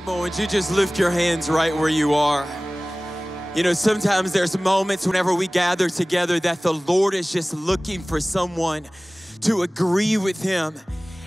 Come on, would you just lift your hands right where you are? You know, sometimes there's moments whenever we gather together that the Lord is just looking for someone to agree with Him.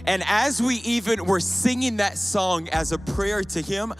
And as we even were singing that song as a prayer to Him,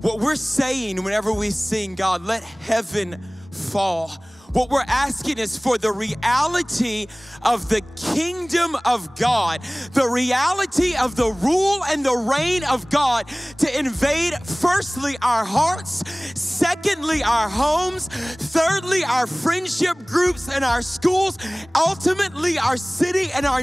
what we're saying whenever we sing, God, let heaven fall what we're asking is for the reality of the kingdom of God, the reality of the rule and the reign of God to invade, firstly, our hearts, secondly, our homes, thirdly, our friendship groups and our schools, ultimately, our city and our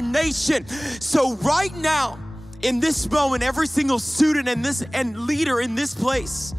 nation. So, right now, in this moment, every single student and this and leader in this place,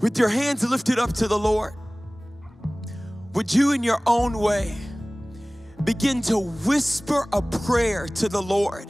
with your hands lifted up to the Lord, would you, in your own way, begin to whisper a prayer to the Lord,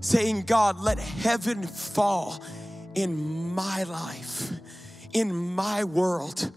saying, God, let heaven fall in my life, in my world.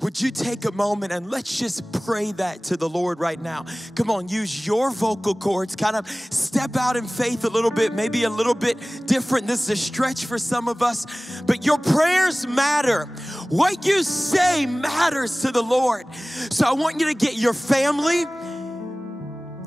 Would you take a moment and let's just pray that to the Lord right now? Come on, use your vocal cords, kind of step out in faith a little bit, maybe a little bit different. This is a stretch for some of us, but your prayers matter. What you say matters to the Lord. So I want you to get your family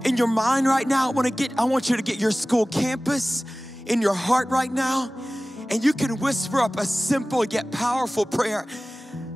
in your mind right now. I want to get I want you to get your school campus in your heart right now. And you can whisper up a simple yet powerful prayer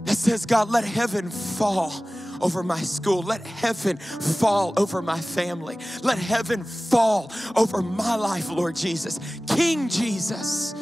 that says, God, let heaven fall over my school. Let heaven fall over my family. Let heaven fall over my life, Lord Jesus. King Jesus.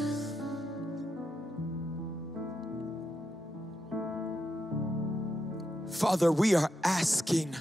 Father, we are asking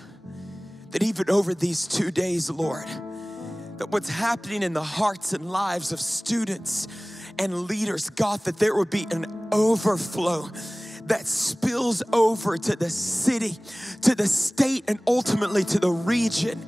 that even over these two days, Lord, that what's happening in the hearts and lives of students and leaders, God, that there would be an overflow that spills over to the city, to the state, and ultimately to the region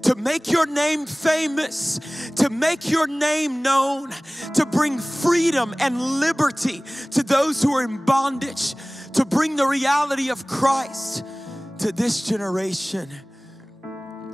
to make your name famous, to make your name known, to bring freedom and liberty to those who are in bondage, to bring the reality of Christ to this generation.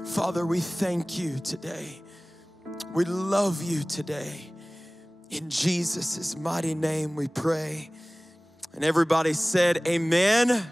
Father, we thank you today. We love you today. In Jesus' mighty name we pray. And everybody said, Amen.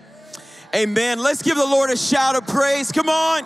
Amen. Let's give the Lord a shout of praise. Come on.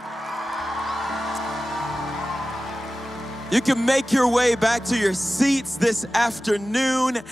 You can make your way back to your seats this afternoon.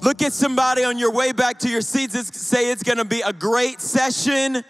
Look at somebody on your way back to your seats and say it's gonna be a great session.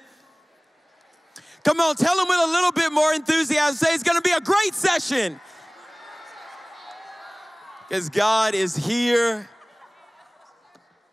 Come on, tell them with a little bit more enthusiasm. Say it's gonna be a great session. Because God is here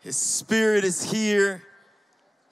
his Spirit is here.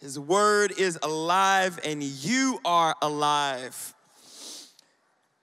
His Word is alive, and you are alive.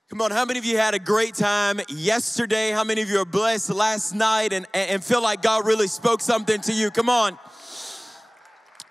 Come on, how many of you had a great time yesterday? How many of you are blessed last night and, and feel like God really spoke something to you? Come on.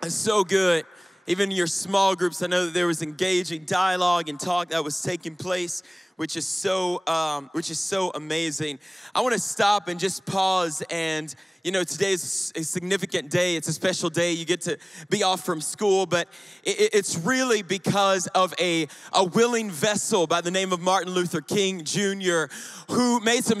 It's so good. Even your small groups, I know that there was engaging dialogue and talk that was taking place, which is so, um, which is so amazing. I want to stop and just pause and you know, today is a significant day. It's a special day. You get to be off from school, but it's really because of a, a willing vessel by the name of Martin Luther King Jr., who made some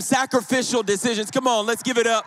sacrificial decisions. Come on, let's give it up.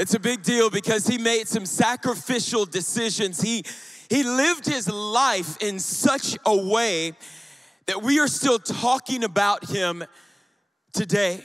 It's a big deal because he made some sacrificial decisions. He, he lived his life in such a way that we are still talking about him today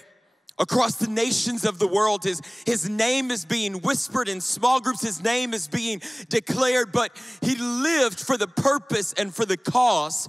across the nations of the world. His, his name is being whispered in small groups, his name is being declared, but he lived for the purpose and for the cause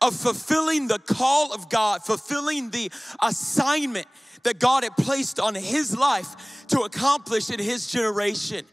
of fulfilling the call of God, fulfilling the assignment that God had placed on his life to accomplish in his generation.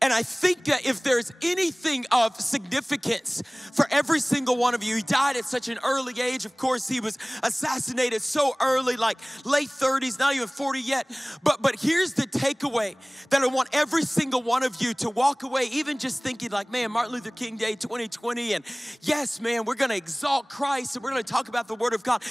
And I think that if there's anything of significance for every single one of you, he died at such an early age. Of course, he was assassinated so early, like late 30s, not even 40 yet. But but here's the takeaway that I want every single one of you to walk away, even just thinking like, man, Martin Luther King Day 2020, and yes, man, we're gonna exalt Christ and we're gonna talk about the Word of God.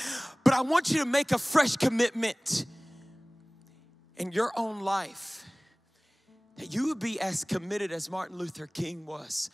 But I want you to make a fresh commitment in your own life that you would be as committed as Martin Luther King was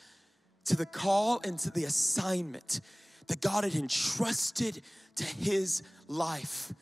to the call and to the assignment that God had entrusted to his life.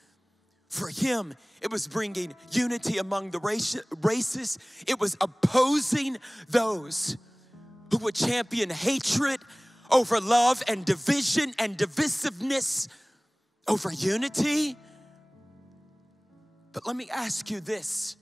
For him, it was bringing unity among the races. It was opposing those who would champion hatred over love and division and divisiveness over unity. But let me ask you this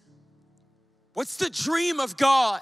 What's the dream of God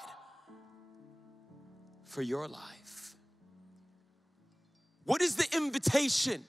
for your life? What is the invitation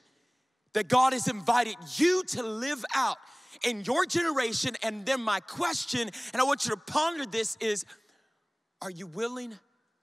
that God has invited you to live out in your generation? And then, my question, and I want you to ponder this is Are you willing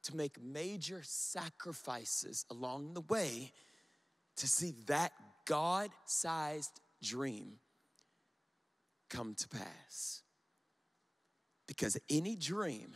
to make major sacrifices along the way to see that God sized dream come to pass? Because any dream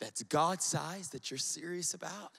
that's God sized that you're serious about,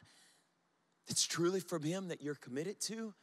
that's truly from Him that you're committed to,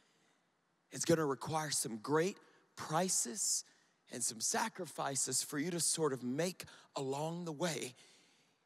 is gonna require some great prices and some sacrifices for you to sort of make along the way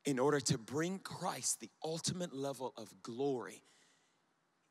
in order to bring Christ the ultimate level of glory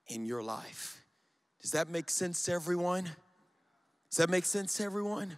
in your life. Does that make sense to everyone? Does that make sense to everyone?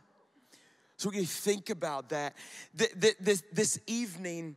So we think about that. This, this evening,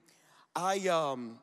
I um,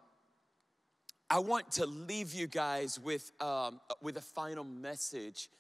I want to leave you guys with um, with a final message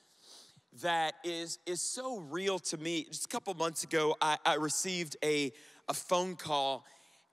that is is so real to me. Just a couple months ago, I, I received a a phone call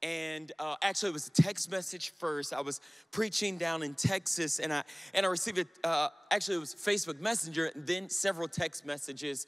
and uh, actually it was a text message first i was preaching down in texas and i and i received it uh, actually it was facebook messenger and then several text messages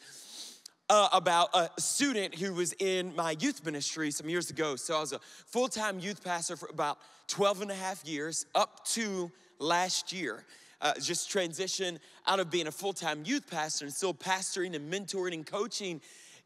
uh, about a student who was in my youth ministry some years ago so i was a full-time youth pastor for about 12 and a half years up to last year uh, just transition out of being a full-time youth pastor and still pastoring and mentoring and coaching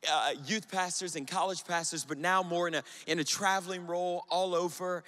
uh, youth pastors and college pastors, but now more in a, in a traveling role all over.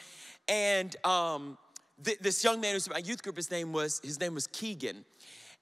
And um, th- this young man who's in my youth group, his name was, his name was Keegan.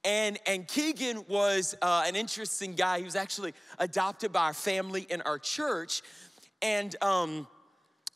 And, and Keegan was uh, an interesting guy. He was actually adopted by our family in our church. And um,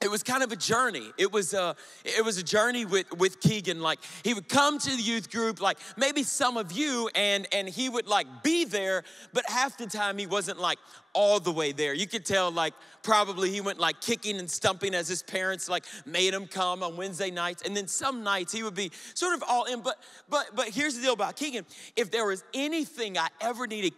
it was kind of a journey. It was a it was a journey with with Keegan. Like he would come to the youth group, like maybe some of you, and and he would like be there, but half the time he wasn't like all the way there. You could tell, like, probably he went like kicking and stumping as his parents like made him come on Wednesday nights. And then some nights he would be sort of all in. But but but here's the deal about Keegan. If there was anything I ever needed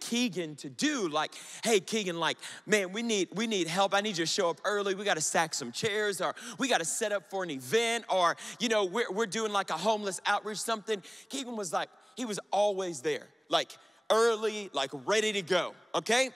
Keegan to do, like, hey, Keegan, like, man, we need we need help. I need you to show up early. We got to stack some chairs, or we got to set up for an event, or you know, we're we're doing like a homeless outreach, something. Keegan was like, he was always there. Like early, like ready to go, okay?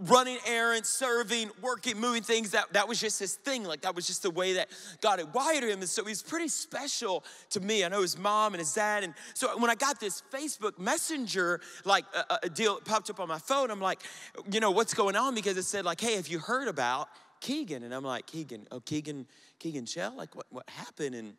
Running errands, serving, working, moving things, that, that was just his thing. Like that was just the way that God had wired him. And so he's pretty special to me. I know his mom and his dad. And so when I got this Facebook Messenger, like a, a deal popped up on my phone, I'm like, you know, what's going on? Because it said like, hey, have you heard about Keegan? And I'm like, Keegan, oh, Keegan, Keegan Shell? Like what, what happened? And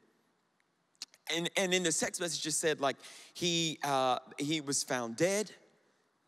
and, and in the text message just said like he uh, he was found dead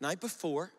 night before.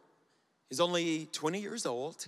He's only 20 years old,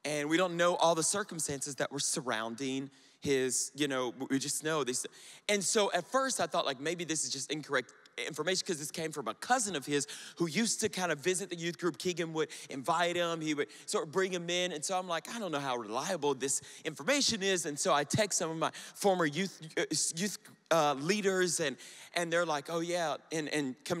and we don't know all the circumstances that were surrounding his, you know, we just know this. And so at first I thought like maybe this is just incorrect information because this came from a cousin of his who used to kind of visit the youth group. Keegan would invite him, he would sort of bring him in. And so I'm like, I don't know how reliable this information is. And so I text some of my former youth uh, youth uh, leaders, and and they're like, oh yeah. And and come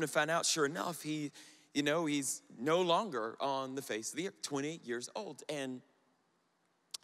to find out, sure enough, he you know, he's no longer on the face of the earth, 20 years old. And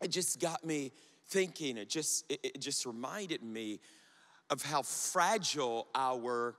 it just got me thinking, it just, it, just reminded me of how fragile our,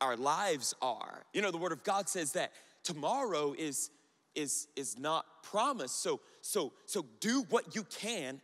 our lives are. You know, the word of God says that tomorrow is, is, is not promised. So, so, so do what you can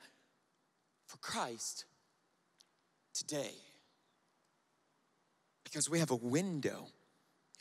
for Christ today. Because we have a window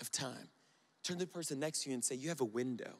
of time. Turn to the person next to you and say, You have a window.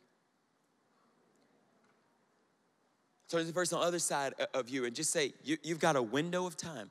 Turn to the person on the other side of you and just say, you, You've got a window of time.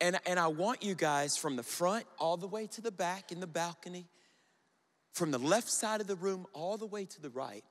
And, and I want you guys from the front all the way to the back in the balcony, from the left side of the room all the way to the right.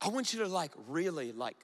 I want you to like really like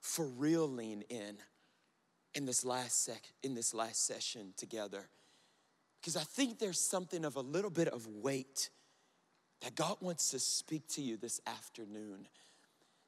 for real lean in in this last sec in this last session together because I think there's something of a little bit of weight that God wants to speak to you this afternoon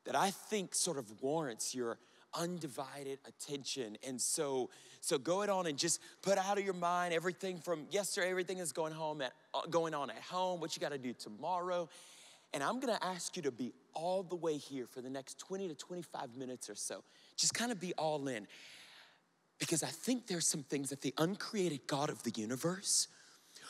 that I think sort of warrants your undivided attention. And so, so go it on and just put out of your mind everything from yesterday, everything is going home at uh, going on at home, what you got to do tomorrow. And I'm to ask you to be all the way here for the next 20 to 25 minutes or so. Just kind of be all in. Because I think there's some things that the uncreated God of the universe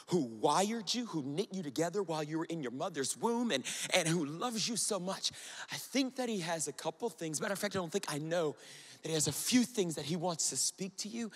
who wired you, who knit you together while you were in your mother's womb, and, and who loves you so much. I think that He has a couple things. Matter of fact, I don't think I know that He has a few things that He wants to speak to you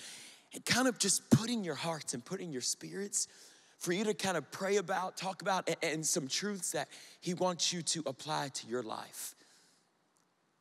and kind of just put in your hearts and put in your spirits for you to kind of pray about, talk about, and, and some truths that He wants you to apply to your life.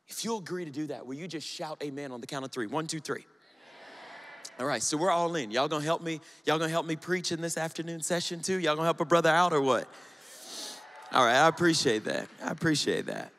If you'll agree to do that, will you just shout amen on the count of three? One, two, three. All right, so we're all in. Y'all gonna help me? Y'all gonna help me preach in this afternoon session too? Y'all gonna help a brother out or what? All right, I appreciate that. I appreciate that.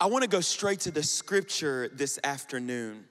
I wanna go straight to the scripture this afternoon.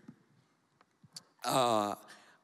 Uh,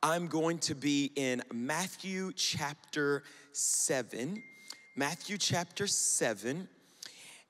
I'm going to be in Matthew chapter 7. Matthew chapter 7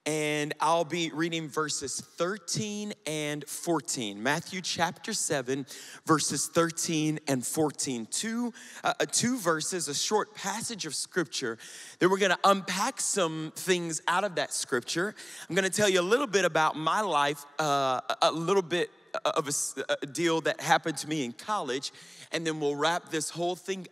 and I'll be reading verses 13 and 14. Matthew chapter 7, verses 13 and 14. Two, uh, uh, two verses, a short passage of scripture that we're gonna unpack some things out of that scripture. I'm gonna tell you a little bit about my life, uh, a little bit of a, a, deal that happened to me in college, and then we'll wrap this whole thing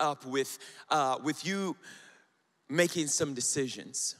up with, uh, with you making some decisions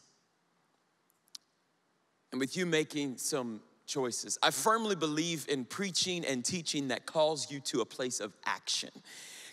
and with you making some choices. I firmly believe in preaching and teaching that calls you to a place of action.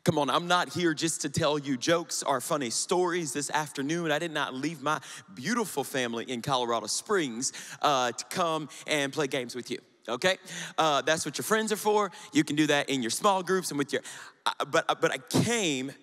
Come on, I'm not here just to tell you jokes or funny stories this afternoon. I did not leave my beautiful family in Colorado Springs uh, to come and play games with you. Okay, uh, that's what your friends are for. You can do that in your small groups and with your. Uh, but but I came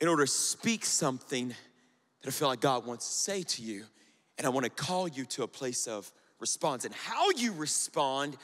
in order to speak something that I feel like God wants to say to you and I want to call you to a place of response. And how you respond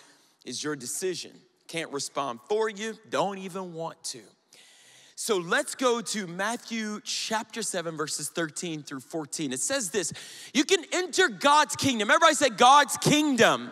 is your decision. Can't respond for you, don't even want to. So let's go to Matthew chapter 7, verses 13 through 14. It says this You can enter God's kingdom. Everybody say, God's kingdom.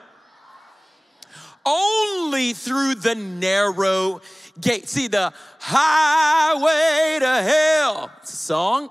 Only through the narrow gate. See, the highway to hell song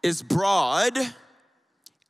is broad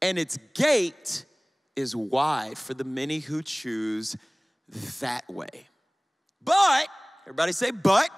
and its gate is wide for the many who choose that way. But, everybody say, but.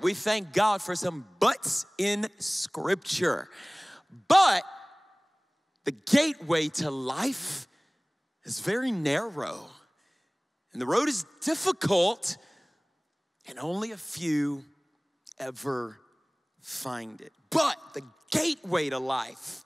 We thank God for some buts in Scripture. But the gateway to life is very narrow, and the road is difficult, and only a few ever find it. But the gateway to life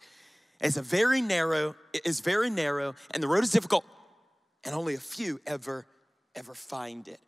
it's a very narrow, it is very narrow, and the road is difficult, and only a few ever, ever find it.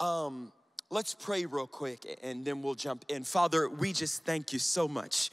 Um, let's pray real quick and then we'll jump in. Father, we just thank you so much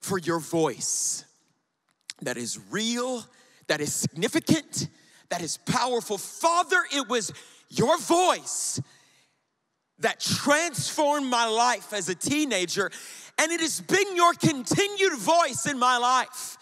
for your voice that is real, that is significant, that is powerful. Father, it was your voice that transformed my life as a teenager and it has been your continued voice in my life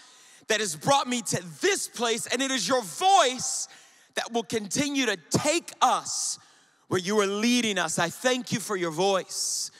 that has brought me to this place. And it is your voice that will continue to take us where you are leading us. I thank you for your voice.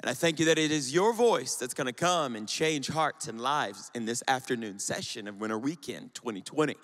And I thank you that it is your voice that's gonna come and change hearts and lives in this afternoon session of Winter Weekend 2020.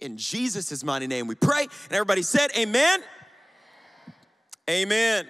In Jesus' mighty name we pray. And everybody said, Amen. Amen.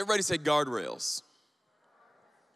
Everybody say guardrails.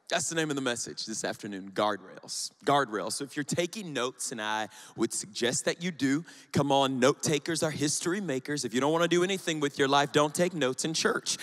That's the name of the message this afternoon guardrails. Guardrails. So if you're taking notes, and I would suggest that you do, come on, note takers are history makers. If you don't want to do anything with your life, don't take notes in church.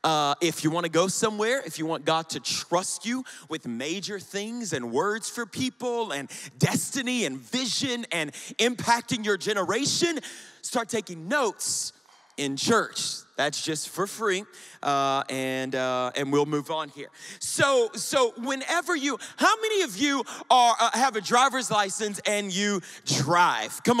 Uh, if you want to go somewhere, if you want God to trust you with major things and words for people and destiny and vision and impacting your generation, start taking notes in church. That's just for free, uh, and uh, and we'll move on here. So so whenever you, how many of you are uh, have a driver's license and you drive? Come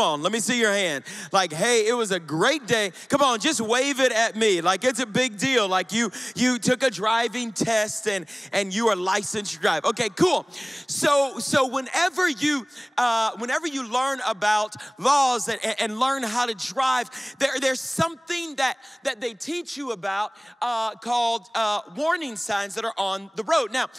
on, let me see your hand. Like, hey, it was a great day. Come on, just wave it at me. Like it's a big deal. Like you you took a driving test and and you are licensed to drive. Okay, cool. So so whenever you uh, whenever you learn about laws and, and learn how to drive, there there's something that that they they teach you about uh, called uh, warning signs that are on the road. Now,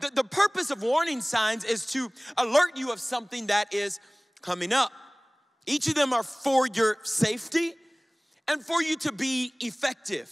the, the purpose of warning signs is to alert you of something that is coming up. Each of them are for your safety and for you to be effective.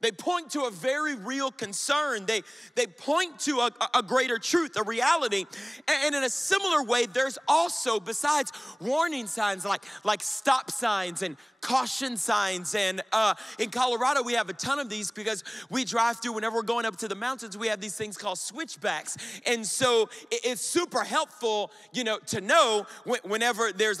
They point to a very real concern. They, they point to a, a greater truth, a reality. And, in a similar way, there's also, besides warning signs like, like stop signs and caution signs. And uh, in Colorado, we have a ton of these because we drive through whenever we're going up to the mountains, we have these things called switchbacks. And so it's super helpful, you know, to know whenever there's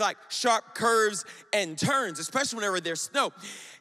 like sharp curves and turns, especially whenever there's snow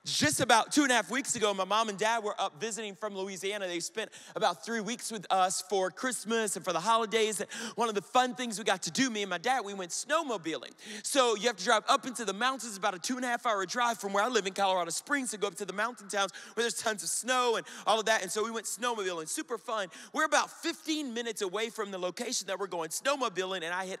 just about two and a half weeks ago, my mom and dad were up visiting from Louisiana. They spent about three weeks with us for Christmas and for the holidays. And one of the fun things we got to do, me and my dad, we went snowmobiling. So you have to drive up into the mountains, about a two and a half hour drive from where I live in Colorado Springs to go up to the mountain towns where there's tons of snow and all of that. And so we went snowmobiling, super fun. We're about 15 minutes away from the location that we're going snowmobiling, and I hit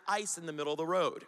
ice in the middle of the road.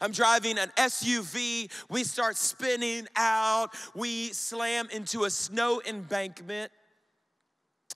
I'm driving an SUV. We start spinning out. We slam into a snow embankment.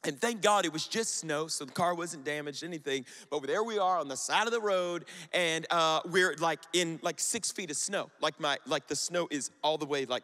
And thank God it was just snow, so the car wasn't damaged, anything. But there we are on the side of the road, and uh, we're like in like six feet of snow. Like my like the snow is all the way like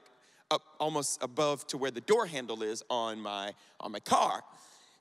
up almost above to where the door handle is on my on my car.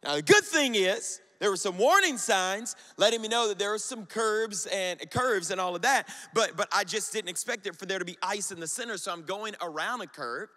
Now the good thing is there were some warning signs letting me know that there were some curbs and curves and all of that, but but I just didn't expect it for there to be ice in the center, so I'm going around a curve.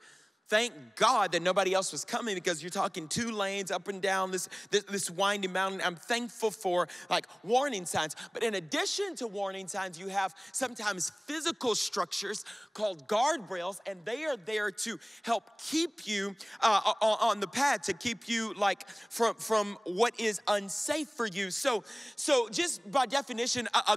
Thank God that nobody else was coming because you're talking two lanes up and down this, this, this, winding mountain. I'm thankful for like warning signs. But in addition to warning signs, you have sometimes physical structures called guardrails, and they are there to help keep you uh, on the path, to keep you like from, from what is unsafe for you. So, so just by definition, a, a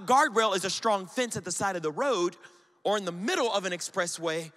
guardrail is a strong fence at the side of the road or in the middle of an expressway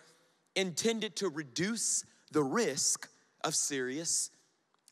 intended to reduce the risk of serious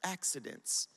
accidents.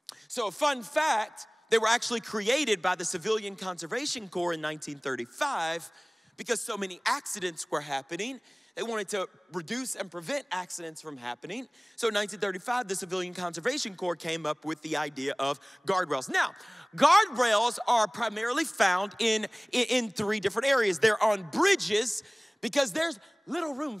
So, a fun fact they were actually created by the Civilian Conservation Corps in 1935 because so many accidents were happening. They wanted to reduce and prevent accidents from happening. So in 1935, the Civilian Conservation Corps came up with the idea of guardrails. Now, guardrails are primarily found in, in, in three different areas. They're on bridges because there's little room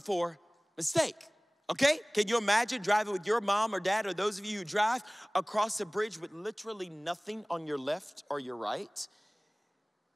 for mistake. Okay? Can you imagine driving with your mom or dad or those of you who drive across a bridge with literally nothing on your left or your right?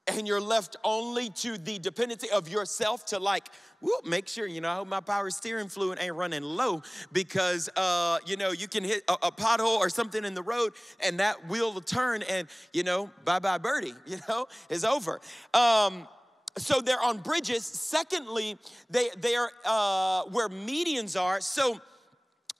And you're left only to the dependency of yourself to like, whoop, make sure, you know, I hope my power steering fluid ain't running low because, uh, you know, you can hit a, a pothole or something in the road and that wheel will turn and, you know, bye bye birdie, you know, is over. Um, so they're on bridges. Secondly, they, they are uh, where medians are. So,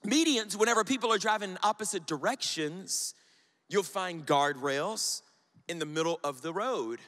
medians, whenever people are driving in opposite directions, you'll find guardrails in the middle of the road.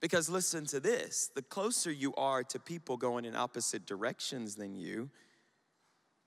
Because listen to this the closer you are to people going in opposite directions than you,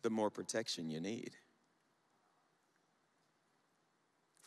the more protection you need.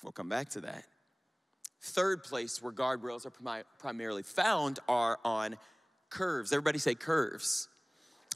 We'll come back to that. Third place where guardrails are primarily found are on curves. Everybody say curves.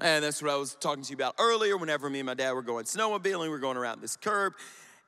And that's what I was talking to you about earlier. Whenever me and my dad were going snowmobiling, we are going around this curve.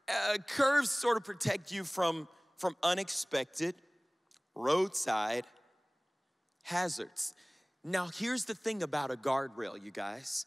Uh, curves sort of protect you from, from unexpected roadside hazards. Now, here's the thing about a guardrail, you guys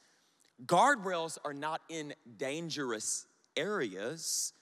guardrails are not in dangerous areas,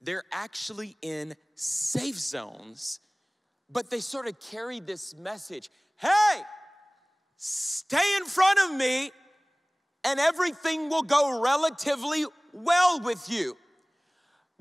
they're actually in safe zones, but they sort of carry this message hey, stay in front of me, and everything will go relatively well with you.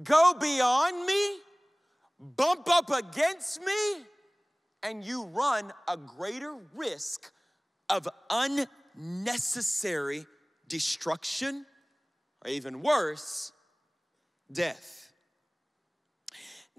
Go beyond me, bump up against me, and you run a greater risk of unnecessary destruction or even worse, death.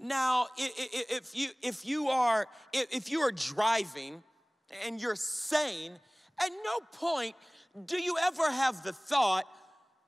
Now, if you, if you are if you are driving and you're sane, at no point do you ever have the thought,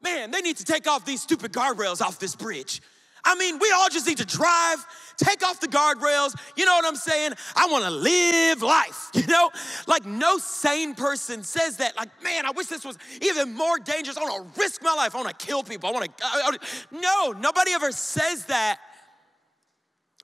man, they need to take off these stupid guardrails off this bridge. I mean, we all just need to drive, take off the guardrails. You know what I'm saying? I want to live life, you know? Like, no sane person says that. Like, man, I wish this was even more dangerous. I want to risk my life. I want to kill people. I want to. No, nobody ever says that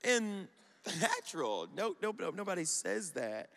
in the natural. No, no, no, nobody says that.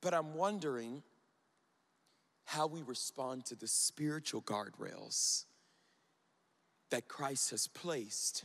But I'm wondering how we respond to the spiritual guardrails that Christ has placed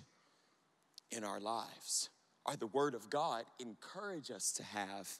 in our lives are the Word of God encourage us to have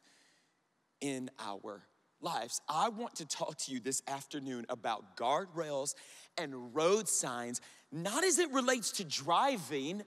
in our lives. I want to talk to you this afternoon about guardrails and road signs, not as it relates to driving,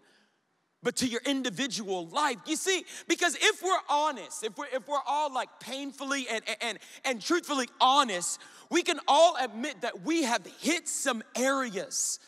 but to your individual life. You see, because if we're honest, if we're, if we're all like painfully and, and, and truthfully honest, we can all admit that we have hit some areas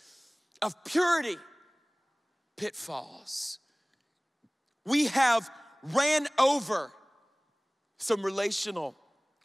of purity pitfalls. We have ran over some relational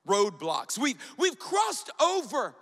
roadblocks. We've, we've crossed over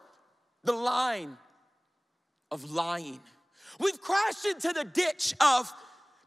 the line of lying. We've crashed into the ditch of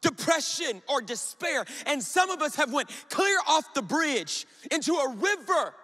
depression or despair. And some of us have went clear off the bridge into a river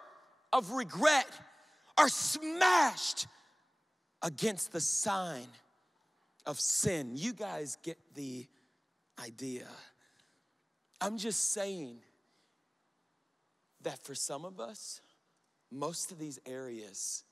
of regret are smashed against the sign of sin. You guys get the idea. I'm just saying that for some of us, most of these areas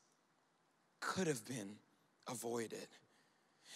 could have been avoided.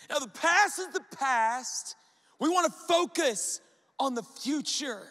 Now, the past is the past. We want to focus on the future.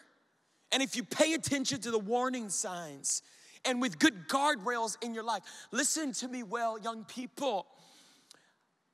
And if you pay attention to the warning signs and with good guardrails in your life, listen to me well, young people.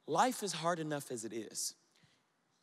Life is hard enough as it is.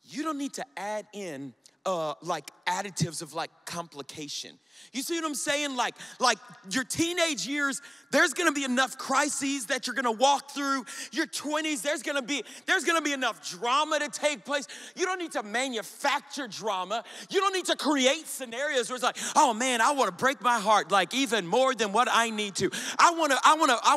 You don't need to add in uh, like additives of like complication. You see what I'm saying? Like, like your teenage years, there's gonna be enough crises that you're gonna walk through. Your 20s, there's gonna be, there's gonna be enough drama to take place. You don't need to manufacture drama. You don't need to create scenarios where it's like, oh man, I wanna break my heart like even more than what I need to. I wanna, I wanna, I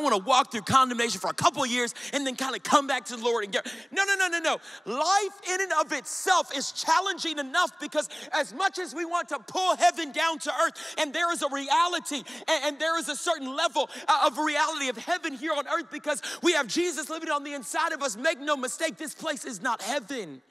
wanna walk through condemnation for a couple years and then kind of come back to the Lord and get. No, no, no, no, no. Life in and of itself is challenging enough because as much as we want to pull heaven down to earth, and there is a reality, and, and there is a certain level uh, of reality of heaven here on earth because we have Jesus living on the inside of us. Make no mistake, this place is not heaven.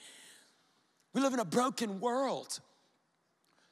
We live in a broken world.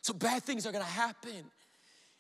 So bad things are gonna happen.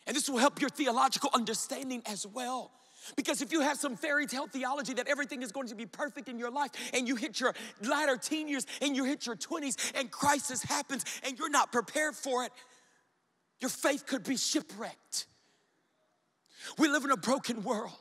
And this will help your theological understanding as well. Because if you have some fairy tale theology that everything is going to be perfect in your life, and you hit your latter teen years and you hit your 20s, and crisis happens and you're not prepared for it, your faith could be shipwrecked. We live in a broken world.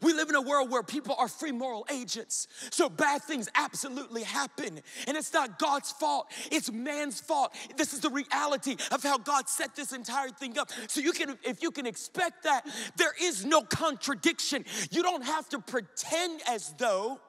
We live in a world where people are free moral agents. So bad things absolutely happen. And it's not God's fault, it's man's fault. This is the reality of how God set this entire thing up. So you can if you can expect that, there is no contradiction. You don't have to pretend as though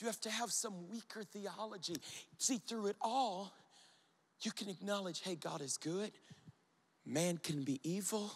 you have to have some weaker theology. See, through it all, you can acknowledge, hey, God is good, man can be evil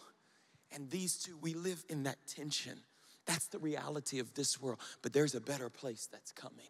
and these two, we live in that tension. That's the reality of this world. But there's a better place that's coming.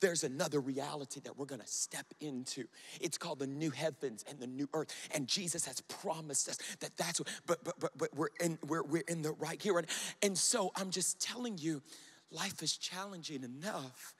There's another reality that we're gonna step into. It's called the new heavens and the new earth. And Jesus has promised us that that's what, but but but, but we're in we're, we're in the right here. And, and so I'm just telling you, life is challenging enough.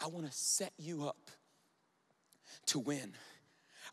I wanna set you up to win.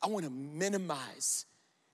I wanna minimize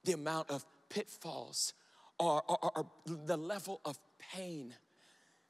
the amount of pitfalls the level of pain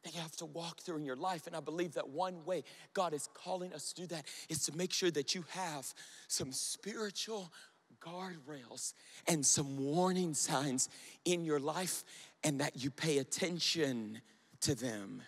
that you have to walk through in your life. And I believe that one way God is calling us to do that is to make sure that you have some spiritual guardrails and some warning signs in your life and that you pay attention to them.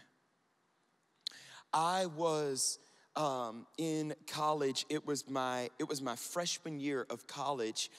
I was um, in college. It was my it was my freshman year of college,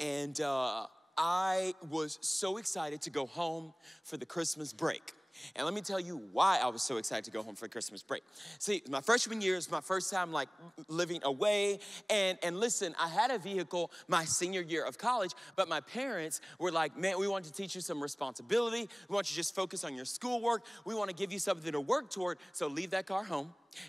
and uh, I was so excited to go home for the Christmas break. And let me tell you why I was so excited to go home for Christmas break. See, my freshman year is my first time like living away. And, and listen, I had a vehicle my senior year of college, but my parents were like, man, we want to teach you some responsibility. We want you to just focus on your schoolwork. We want to give you something to work toward. So leave that car home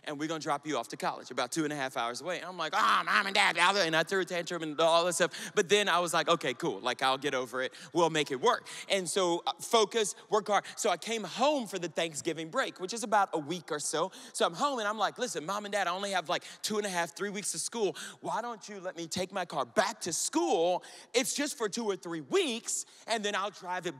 and we're gonna drop you off to college about two and a half hours away. And I'm like, ah, oh, mom and dad, and I threw a tantrum and all this stuff. But then I was like, okay, cool, like I'll get over it, we'll make it work. And so uh, focus, work hard. So I came home for the Thanksgiving break, which is about a week or so. So I'm home and I'm like, listen, mom and dad, I only have like two and a half, three weeks of school. Why don't you let me take my car back to school? It's just for two or three weeks, and then I'll drive it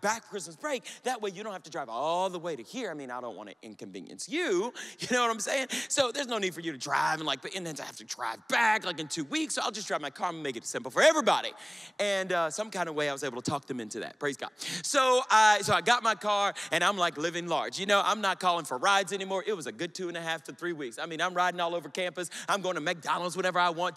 back Christmas break. That way you don't have to drive all the way to here. I mean, I don't want to inconvenience you. You know what I'm saying? So there's no need for you to drive and like, but and then I have to drive back like in two weeks. So I'll just drive my car and make it simple for everybody. And uh, some kind of way I was able to talk them into that. Praise God. So I so I got my car and I'm like living large. You know, I'm not calling for rides anymore. It was a good two and a half to three weeks. I mean, I'm riding all over campus. I'm going to McDonald's whenever I want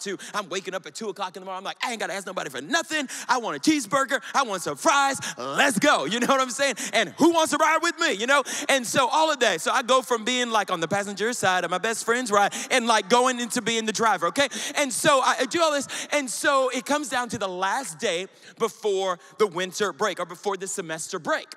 to. I'm waking up at two o'clock in the morning. I'm like, I ain't gotta ask nobody for nothing. I want a cheeseburger. I want some fries. Let's go. You know what I'm saying? And who wants to ride with me? You know? And so all of that. So I go from being like on the passenger side of my best friend's ride and like going into being the driver, okay? And so I do all this. And so it comes down to the last day before the winter break or before the semester break.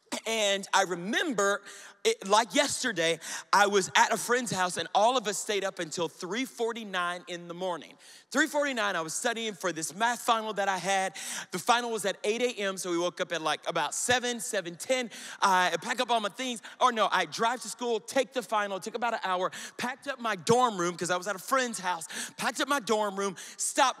And I remember it, like yesterday, I was at a friend's house and all of us stayed up until 3:49 in the morning. 3:49, I was studying for this math final that I had. The final was at 8 a.m., so we woke up at like about 7, 7:10. I pack up all my things. Or no, I drive to school, take the final. Took about an hour. Packed up my dorm room because I was at a friend's house. Packed up my dorm room. Stopped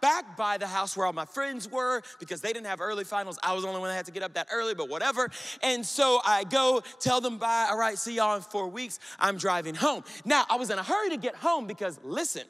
back by the house where all my friends were because they didn't have early finals. I was the only one that had to get up that early, but whatever. And so I go tell them bye. All right, see y'all in four weeks. I'm driving home. Now I was in a hurry to get home because listen.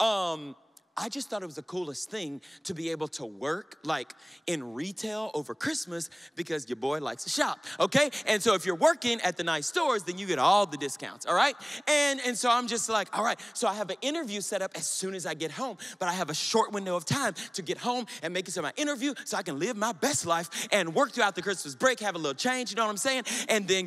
Um, I just thought it was the coolest thing to be able to work like in retail over Christmas because your boy likes to shop, okay? And so if you're working at the nice stores, then you get all the discounts, all right? And, and so I'm just like, all right, so I have an interview set up as soon as I get home, but I have a short window of time to get home and make it to my interview so I can live my best life and work throughout the Christmas break, have a little change, you know what I'm saying? And then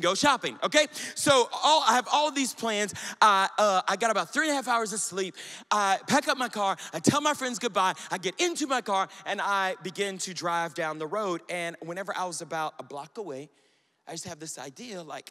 go shopping, okay? So all, I have all these plans. Uh, uh, I got about three and a half hours of sleep. I pack up my car. I tell my friends goodbye. I get into my car and I begin to drive down the road. And whenever I was about a block away, I just have this idea like,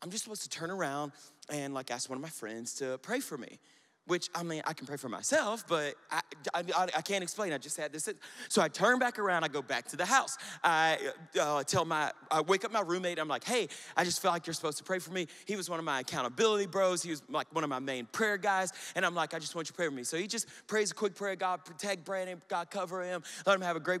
I'm just supposed to turn around and like ask one of my friends to pray for me which I mean, I can pray for myself, but I, I, I, can't explain. I just had this. So I turn back around, I go back to the house. I uh, tell my, I wake up my roommate, I'm like, hey, I just feel like you're supposed to pray for me. He was one of my accountability bros. He was like one of my main prayer guys. And I'm like, I just want you to pray for me. So he just prays a quick prayer God protect Brandon, God cover him, let him have a great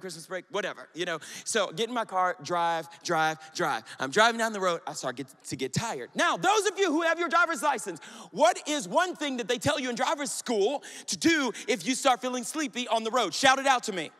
Christmas break, whatever, you know. So get in my car, drive, drive, drive. I'm driving down the road, I start get, to get tired. Now, those of you who have your driver's license, what is one thing that they tell you in driver's school to do if you start feeling sleepy on the road? Shout it out to me.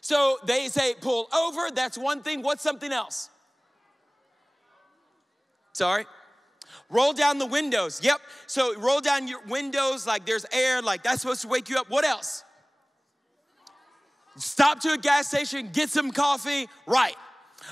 So they say pull over, that's one thing. What's something else? Sorry? Roll down the windows. Yep. So roll down your windows like there's air, like that's supposed to wake you up. What else? Stop to a gas station, get some coffee. Right.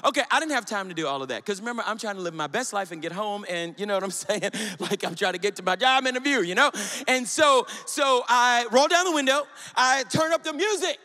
Okay, I didn't have time to do all of that because remember, I'm trying to live my best life and get home, and you know what I'm saying? Like I'm trying to get to my job interview, you know? And so, so I roll down the window, I turn up the music.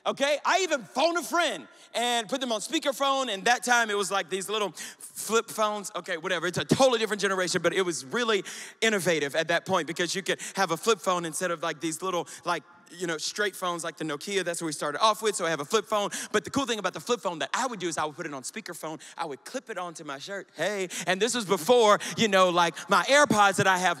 Okay, I even phone a friend and put them on speakerphone. And that time it was like these little flip phones. Okay, whatever. It's a totally different generation, but it was really innovative at that point because you could have a flip phone instead of like these little like you know, straight phones like the Nokia. That's what we started off with. So I have a flip phone. But the cool thing about the flip phone that I would do is I would put it on speakerphone. I would clip it onto my shirt. Hey, and this was before, you know, like my AirPods that I have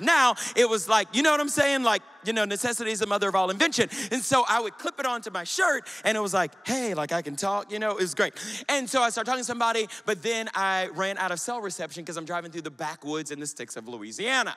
now. It was like, you know what I'm saying? Like, you know, necessity is the mother of all invention. And so I would clip it onto my shirt and it was like, hey, like I can talk, you know, it was great. And so I started talking to somebody, but then I ran out of cell reception because I'm driving through the backwoods in the sticks of Louisiana.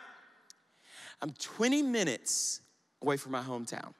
I'm 20 minutes away from my hometown.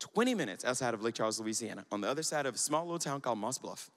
20 minutes outside of Lake Charles, Louisiana, on the other side of a small little town called Moss Bluff.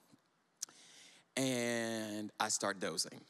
And I start dozing.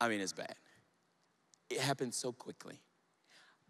I mean, it's bad. It happened so quickly.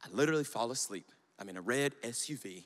I literally fall asleep. I'm in a red SUV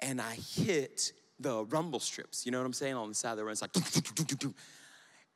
and I hit the rumble strips. You know what I'm saying? On the side of the road, it's like,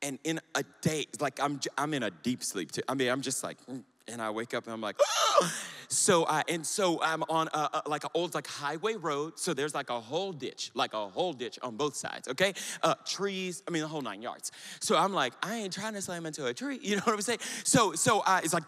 and in a day, like I'm, I'm in a deep sleep too. I mean, I'm just like, mm, and I wake up and I'm like, so I and so I'm on a, a, like an old like highway road. So there's like a whole ditch, like a whole ditch on both sides. Okay, uh, trees. I mean the whole nine yards. So I'm like, I ain't trying to slam into a tree. You know what I'm saying? So so I, it's like,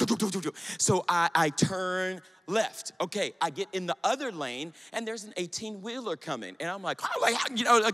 so I, I turn left. Okay, I get in the other lane and there's an 18 wheeler coming, and I'm like, oh, you know,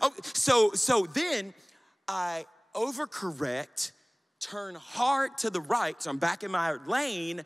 oh, so so then I overcorrect turn hard to the right, so I'm back in my lane,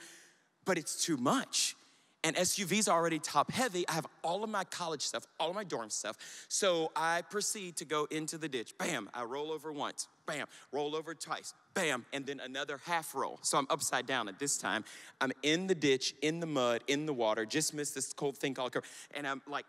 but it's too much. And SUV's already top heavy. I have all of my college stuff, all of my dorm stuff. So I proceed to go into the ditch. Bam, I roll over once. Bam, roll over twice. Bam, and then another half roll. So I'm upside down at this time. I'm in the ditch, in the mud, in the water, just missed this cold thing called curve. And I'm like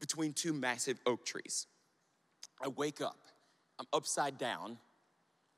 between two massive oak trees. I wake up, I'm upside down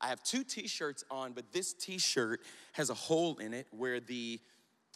I have two t shirts on, but this t shirt has a hole in it where the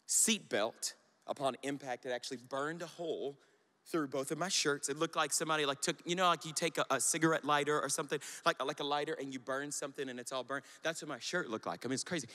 seatbelt, upon impact, it actually burned a hole through both of my shirts. It looked like somebody like took, you know, like you take a, a, cigarette lighter or something, like, like a lighter, and you burn something and it's all burned. That's what my shirt looked like. I mean, it's crazy.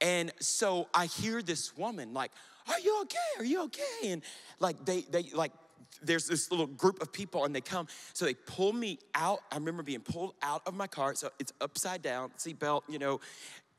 And so I hear this woman like, "Are you okay? Are you okay?" And like they they like there's this little group of people and they come. So they pull me out. I remember being pulled out of my car. So it's upside down, seatbelt, you know,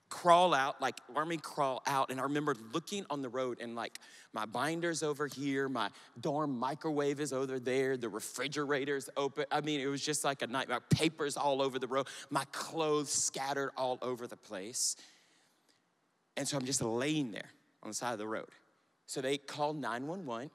crawl out, like army crawl out. And I remember looking on the road and like my binder's over here, my dorm microwave is over there, the refrigerator's open. I mean, it was just like a nightmare. Papers all over the road, my clothes scattered all over the place. And so I'm just laying there on the side of the road. So they call 911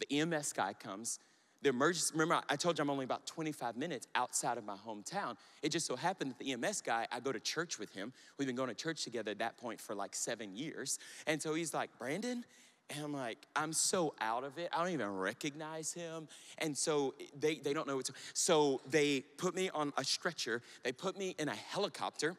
the EMS guy comes. The emergency, remember, I told you I'm only about 25 minutes outside of my hometown. It just so happened that the EMS guy, I go to church with him. We've been going to church together at that point for like seven years. And so he's like, Brandon? And I'm like, I'm so out of it. I don't even recognize him. And so they, they don't know what to. So they put me on a stretcher. They put me in a helicopter.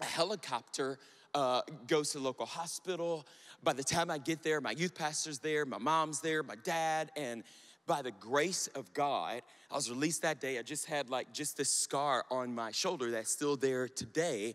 A helicopter uh, goes to the local hospital. By the time I get there, my youth pastor's there, my mom's there, my dad, and by the grace of God, I was released that day. I just had like just this scar on my shoulder that's still there today.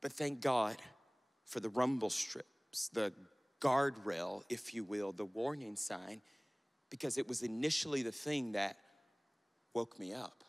But thank God for the rumble strips, the guardrail, if you will, the warning sign, because it was initially the thing that woke me up.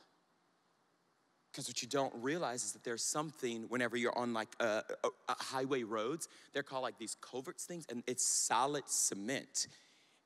Because what you don't realize is that there's something whenever you're on like a, a, a highway roads, they're called like these culverts things, and it's solid cement.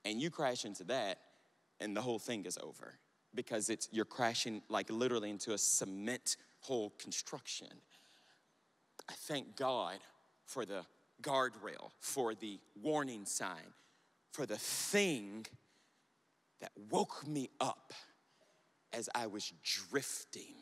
And you crash into that, and the whole thing is over because it's you're crashing like literally into a cement whole construction. I thank God for the guardrail, for the warning sign, for the thing that woke me up as I was drifting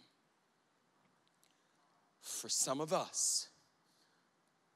for some of us,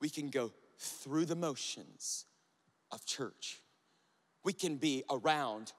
we can go through the motions of church. We can be around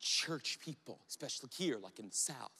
church people, especially here, like in the South.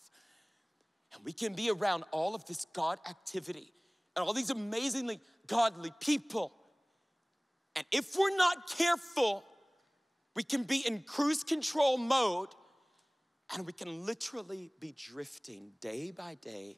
And we can be around all of this God activity and all these amazingly godly people. And if we're not careful, we can be in cruise control mode and we can literally be drifting day by day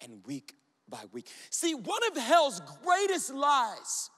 and week by week. See, one of hell's greatest lies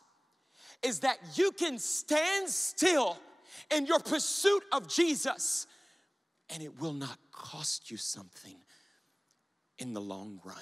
is that you can stand still in your pursuit of Jesus and it will not cost you something in the long run.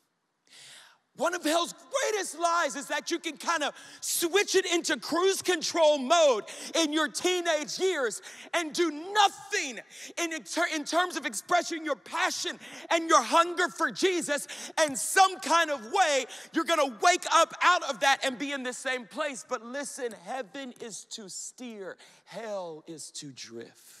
One of hell's greatest lies is that you can kind of switch it into cruise control mode in your teenage years and do nothing in, in terms of expressing your passion and your hunger for Jesus. And some kind of way, you're gonna wake up out of that and be in the same place. But listen, heaven is to steer, hell is to drift.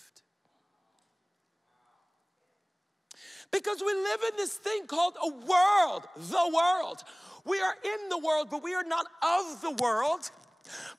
Because we live in this thing called a world, the world. We are in the world, but we are not of the world.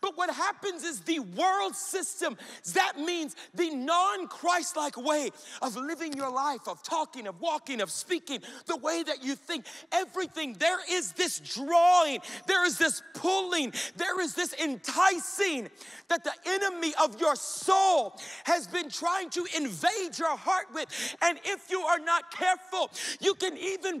But what happens is the world system, that means the non Christ like way of living your life, of talking, of walking, of speaking, the way that you think, everything. There is this drawing, there is this pulling, there is this enticing that the enemy of your soul has been trying to invade your heart with. And if you are not careful, you can even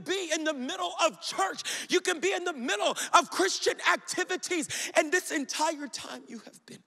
be in the middle of church, you can be in the middle of Christian activities, and this entire time you have been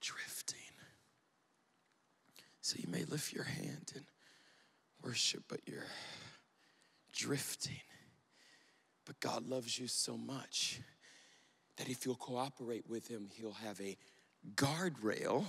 drifting. So you may lift your hand and worship, but you're drifting. But God loves you so much that if you'll cooperate with Him, He'll have a guardrail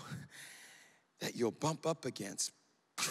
that you'll bump up against.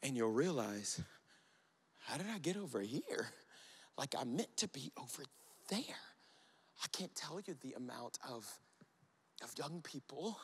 And you'll realize, how did I get over here? Like I'm meant to be over there. I can't tell you the amount of, of young people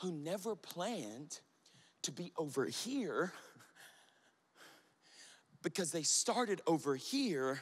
who never planned to be over here because they started over here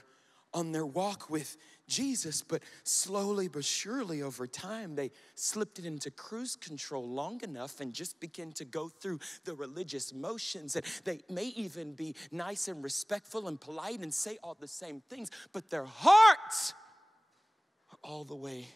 on their walk with Jesus, but slowly but surely over time, they slipped it into cruise control long enough and just begin to go through the religious motions. And they may even be nice and respectful and polite and say all the same things, but their hearts all the way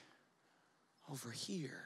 over here.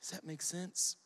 Does that make sense?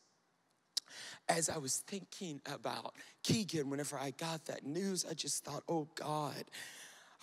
As I was thinking about Keegan, whenever I got that news, I just thought, oh God,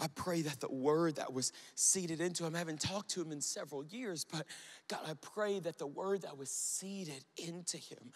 I pray that the word that was seeded into him, I haven't talked to him in several years, but God, I pray that the word that was seeded into him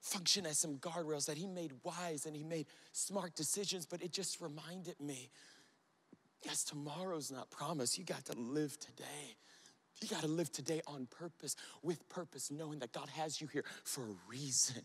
function as some guardrails, that he made wise and he made smart decisions, but it just reminded me yes, tomorrow's not promised. You got to live today. You got to live today on purpose, with purpose, knowing that God has you here for a reason.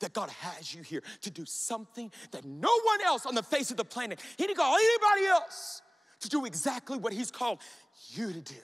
That God has you here to do something that no one else on the face of the planet, He didn't call anybody else to do exactly what He's called you to do.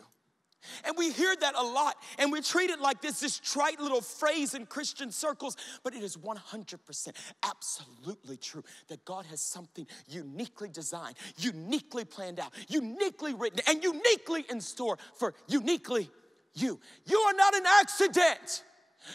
And we hear that a lot, and we treat it like this, this trite little phrase in Christian circles, but it is 100% absolutely true that God has something uniquely designed, uniquely planned out, uniquely written, and uniquely in store for uniquely you. You are not an accident.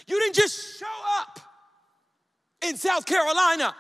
You didn't just show up in South Carolina.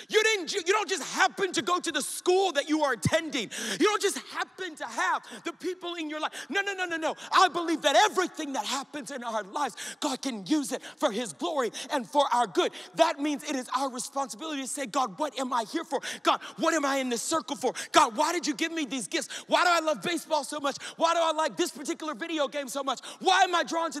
You didn't you don't just happen to go to the school that you are attending. You don't just happen to have the people in your life. No, no, no, no, no. I believe that everything that happens in our lives, God can use it for his glory and for our good. That means it is our responsibility to say, God, what am I here for? God, what am I in this circle for? God, why did you give me these gifts? Why do I love baseball so much? Why do I like this particular video game so much? Why am I drawn to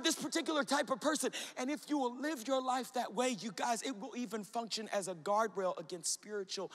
this particular type of person? And if you will live your life that way, you guys, it will even function as a guardrail against spiritual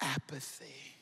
apathy.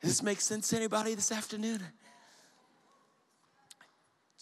Does this make sense to anybody this afternoon?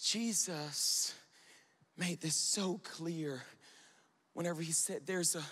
Jesus made this so clear whenever he said there's a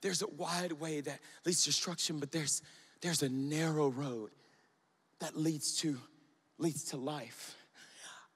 there's a wide way that leads to destruction, but there's there's a narrow road that leads to leads to life.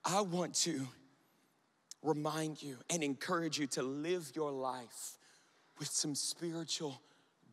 I want to remind you and encourage you to live your life with some spiritual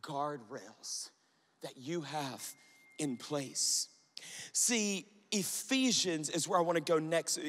guardrails that you have in place. See, Ephesians is where I want to go next.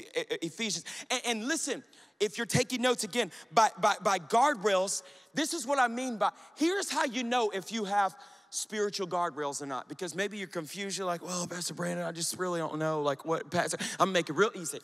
Ephesians. And, and, listen, if you're taking notes again, by, by, by guardrails, this is what I mean by here's how you know if you have spiritual guardrails or not. Because maybe you're confused. You're like, well, Pastor Brandon, I just really don't know. Like, what, Pastor? I'm making it real easy.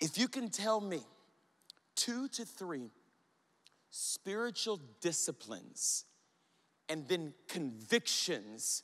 If you can tell me two to three spiritual disciplines and then convictions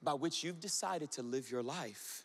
by which you've decided to live your life,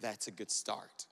that's a good start.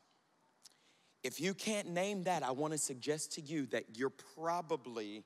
If you can't name that, I want to suggest to you that you're probably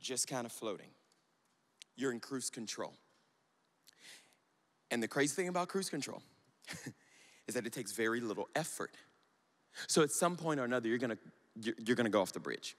just kind of floating. You're in cruise control. And the crazy thing about cruise control is that it takes very little effort. So at some point or another, you're gonna, you're gonna go off the bridge.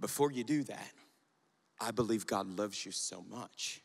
Before you do that, I believe God loves you so much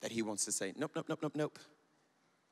that He wants to say, Nope, nope, nope, nope, nope.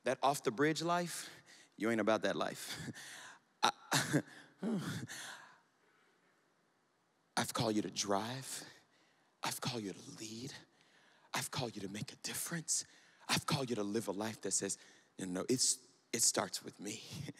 That off the bridge life, you ain't about that life. I, I've called you to drive, I've called you to lead, I've called you to make a difference, I've called you to live a life that says, you know, it's it starts with me.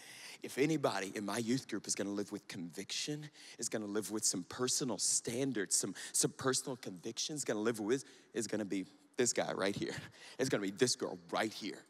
If anybody in my youth group is gonna live with conviction, is gonna live with some personal standards, some, some personal convictions, gonna live with, is gonna be this guy right here. It's gonna be this girl right here.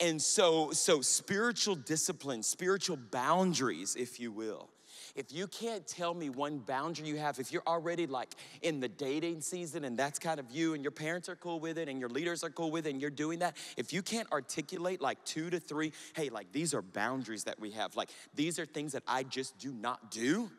And so, so spiritual discipline, spiritual boundaries, if you will, if you can't tell me one boundary you have, if you're already like in the dating season and that's kind of you and your parents are cool with it and your leaders are cool with it and you're doing that, if you can't articulate like two to three, hey, like these are boundaries that we have, like these are things that I just do not do,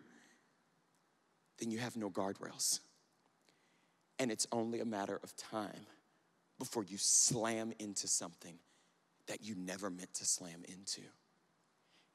then you have no guardrails. And it's only a matter of time before you slam into something that you never meant to slam into.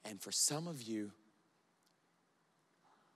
And for some of you,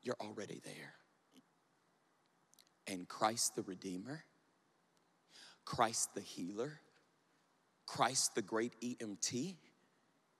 you're already there. And Christ the Redeemer, Christ the Healer, Christ the great EMT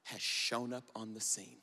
has shown up on the scene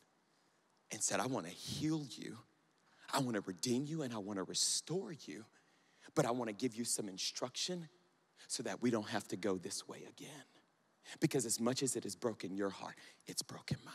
and said, I want to heal you, I want to redeem you, and I want to restore you, but I want to give you some instruction so that we don't have to go this way again. Because as much as it has broken your heart, it's broken mine.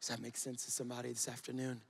Does that make sense to somebody this afternoon?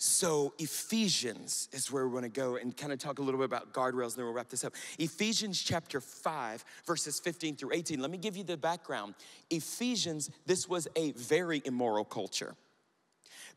So, Ephesians is where we're gonna go and kind of talk a little bit about guardrails, and then we'll wrap this up. Ephesians chapter 5, verses 15 through 18. Let me give you the background. Ephesians, this was a very immoral culture.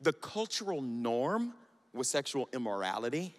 The cultural norm was sexual immorality,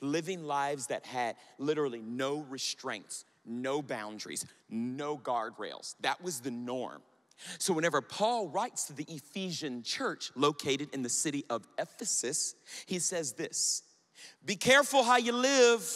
living lives that had literally no restraints, no boundaries, no guardrails. That was the norm. So, whenever Paul writes to the Ephesian church located in the city of Ephesus, he says this Be careful how you live.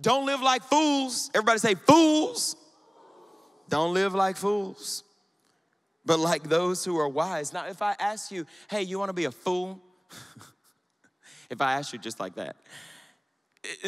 Don't live like fools. Everybody say, fools. Don't live like fools, but like those who are wise. Now, if I ask you, hey, you wanna be a fool? if I ask you just like that,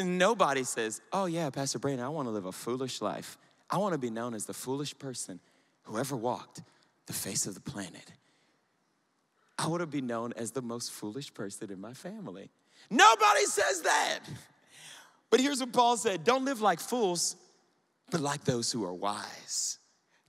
nobody says, oh, yeah, Pastor Brandon, I wanna live a foolish life. I wanna be known as the foolish person whoever walked the face of the planet, I would have been known as the most foolish person in my family. Nobody says that. But here's what Paul said don't live like fools, but like those who are wise.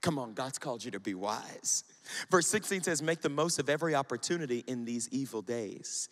Come on, God's called you to be wise. Verse 16 says, Make the most of every opportunity in these evil days.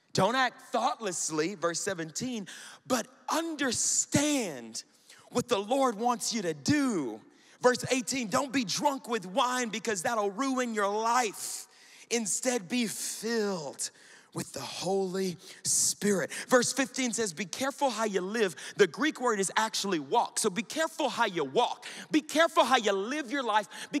Don't act thoughtlessly, verse 17, but understand what the Lord wants you to do. Verse 18, don't be drunk with wine because that'll ruin your life. Instead, be filled with the Holy Spirit. Verse 15 says, Be careful how you live. The Greek word is actually walk. So be careful how you walk. Be careful how you live your life. Be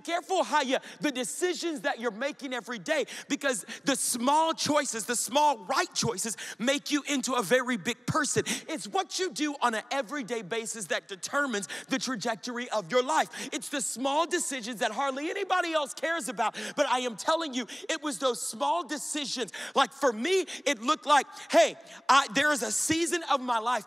careful how you, the decisions that you're making every day, because the small choices, the small right choices, make you into a very big person. It's what you do on an everyday basis that determines the trajectory of your life. It's the small decisions that hardly anybody else cares about. But I am telling you, it was those small decisions, like for me, it looked like, hey, I, there is a season of my life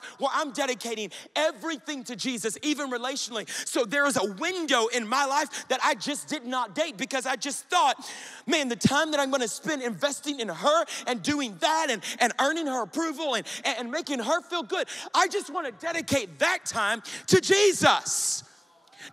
where I'm dedicating everything to Jesus, even relationally. So there is a window in my life that I just did not date because I just thought, man, the time that I'm gonna spend investing in her and doing that and, and earning her approval and, and making her feel good, I just wanna dedicate that time to Jesus.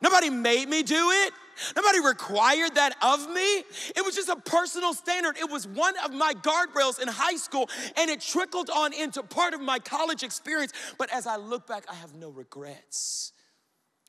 Nobody made me do it. Nobody required that of me. It was just a personal standard. It was one of my guardrails in high school, and it trickled on into part of my college experience. But as I look back, I have no regrets.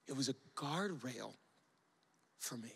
It was a guardrail for me.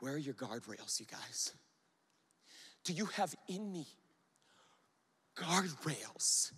Where are your guardrails, you guys? Do you have any guardrails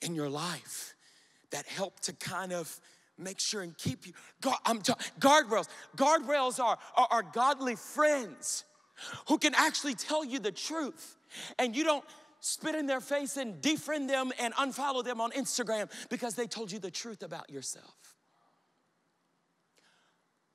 in your life that help to kind of make sure and keep you. God, I'm ta- guardrails. Guardrails are, are, are godly friends who can actually tell you the truth. And you don't spit in their face and defriend them and unfollow them on Instagram because they told you the truth about yourself.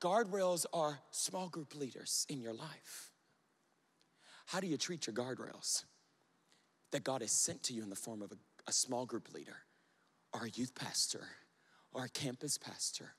Guardrails are small group leaders in your life. How do you treat your guardrails that God has sent to you in the form of a, a small group leader or a youth pastor? Or a campus pastor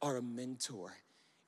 or a mentor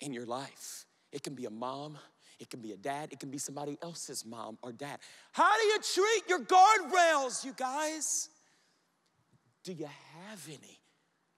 in your life. It can be a mom, it can be a dad, it can be somebody else's mom or dad. How do you treat your guardrails, you guys? Do you have any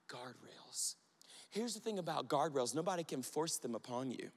guardrails? Here's the thing about guardrails nobody can force them upon you.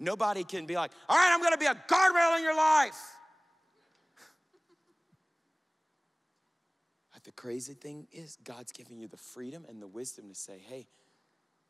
Nobody can be like, all right, I'm gonna be a guardrail in your life. The crazy thing is, God's giving you the freedom and the wisdom to say, hey,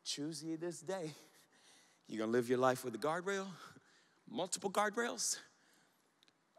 choose ye this day. You're gonna live your life with a guardrail, multiple guardrails,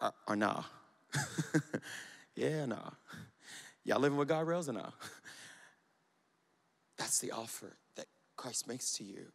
or, or nah? yeah, nah. Y'all living with guardrails or nah? That's the offer that Christ makes to you.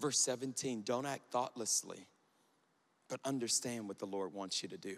Verse 17 don't act thoughtlessly, but understand what the Lord wants you to do.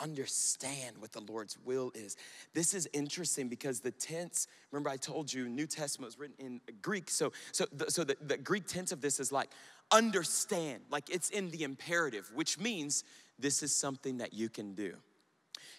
Understand what the Lord's will is. This is interesting because the tense, remember I told you New Testament was written in Greek. So, so, the, so the, the Greek tense of this is like understand, like it's in the imperative, which means this is something that you can do.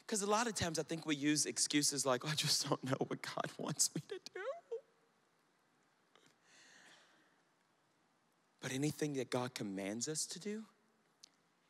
Because a lot of times I think we use excuses like, oh, I just don't know what God wants me to do. But anything that God commands us to do,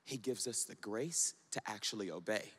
He gives us the grace to actually obey.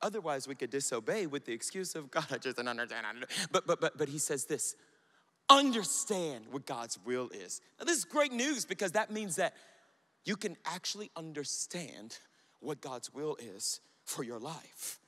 Otherwise, we could disobey with the excuse of God, I just don't understand. But but but but He says this: understand what God's will is. Now, this is great news because that means that you can actually understand what God's will is for your life.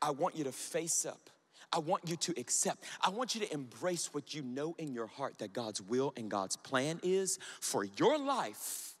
I want you to face up I want you to accept. I want you to embrace what you know in your heart that God's will and God's plan is for your life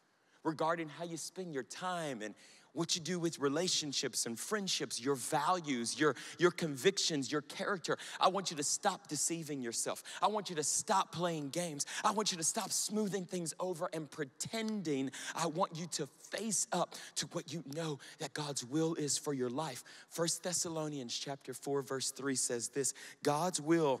regarding how you spend your time and what you do with relationships and friendships, your values, your, your convictions, your character. I want you to stop deceiving yourself. I want you to stop playing games. I want you to stop smoothing things over and pretending. I want you to face up to what you know that God's will is for your life. First Thessalonians chapter 4 verse 3 says this, God's will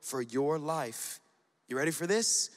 for your life. You ready for this?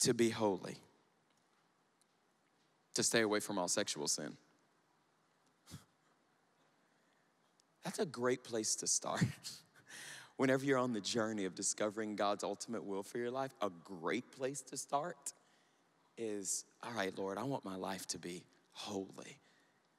To be holy. To stay away from all sexual sin That's a great place to start. Whenever you're on the journey of discovering God's ultimate will for your life, a great place to start is all right, Lord, I want my life to be holy.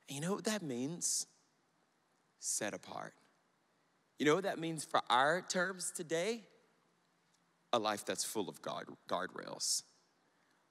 And you know what that means? Set apart. You know what that means for our terms today? A life that's full of guard, guardrails.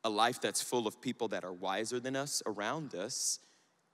A life that's full of people that are wiser than us around us.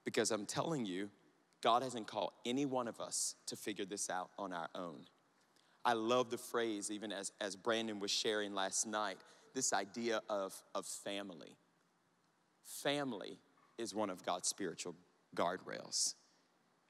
Because I'm telling you, God hasn't called any one of us to figure this out on our own. I love the phrase, even as, as Brandon was sharing last night, this idea of, of family. Family is one of God's spiritual guardrails.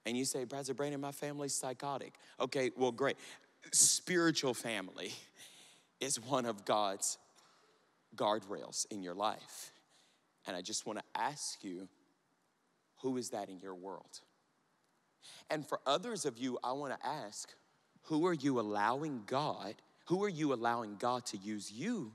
And you say, Brother Brandon, my family's psychotic. Okay, well, great. Spiritual family is one of God's guardrails in your life. And I just want to ask you, who is that in your world? And for others of you, I want to ask who are you allowing God, who are you allowing God to use you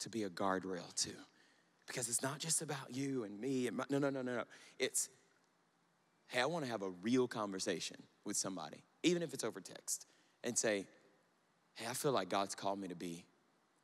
to be a guardrail to? Because it's not just about you and me and my, no, no, no, no, no. It's, hey, I want to have a real conversation with somebody, even if it's over text, and say, hey, I feel like God's called me to be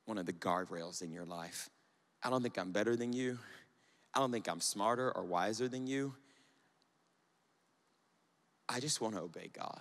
one of the guardrails in your life. I don't think I'm better than you. I don't think I'm smarter or wiser than you. I just want to obey God.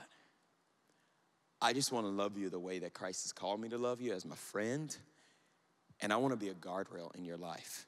I just want to love you the way that Christ has called me to love you as my friend. And I want to be a guardrail in your life.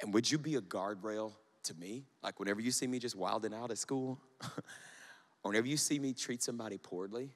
And would you be a guardrail to me? Like whenever you see me just wilding out at school, or whenever you see me treat somebody poorly,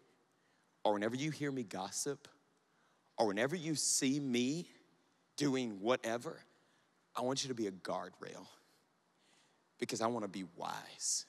or whenever you hear me gossip, or whenever you see me doing whatever, I want you to be a guardrail because I want to be wise.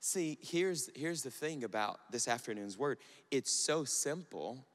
See, here's, here's the thing about this afternoon's word it's so simple,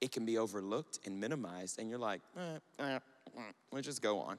it can be overlooked and minimized, and you're like, eh, eh, eh, we'll just go on.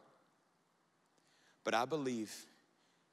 But I believe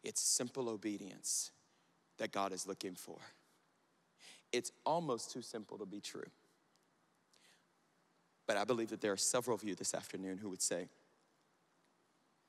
it's simple obedience that God is looking for. It's almost too simple to be true. But I believe that there are several of you this afternoon who would say,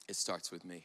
it starts with me.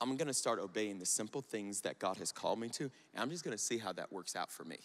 I'm gonna start obeying the simple things that God has called me to, and I'm just gonna see how that works out for me.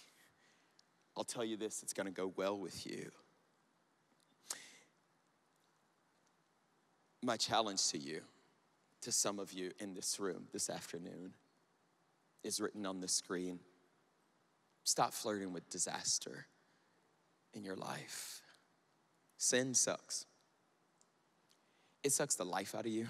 I'll tell you this, it's gonna go well with you. My challenge to you, to some of you in this room this afternoon, is written on the screen. Stop flirting with disaster. in your life. Sin sucks. It sucks the life out of you.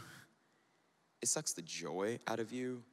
It sucks the joy out of you.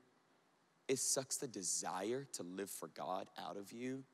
It sucks the desire to live for God out of you.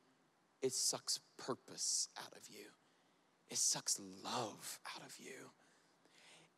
It sucks purpose out of you. It sucks love out of you.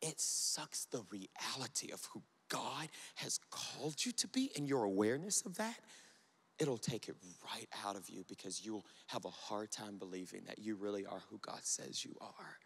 It sucks the reality of who God has called you to be and your awareness of that. It'll take it right out of you because you'll have a hard time believing that you really are who God says you are.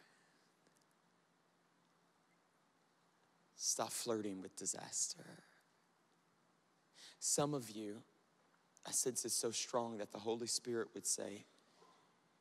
Stop flirting with disaster. Some of you, I sense it's so strong that the Holy Spirit would say,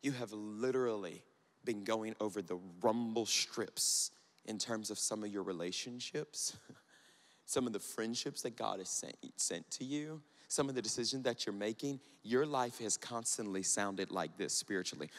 You have literally been going over the rumble strips in terms of some of your relationships, some of the friendships that God has sent, sent to you, some of the decisions that you're making. Your life has constantly sounded like this spiritually.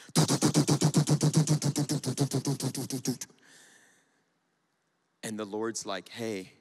And the Lord's like, hey,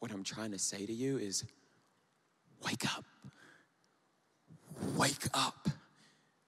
what I'm trying to say to you is wake up. Wake up.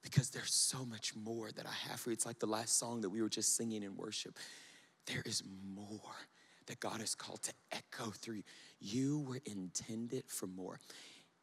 Because there's so much more that I have for you. It's like the last song that we were just singing in worship. There is more that God has called to echo through you. You were intended for more.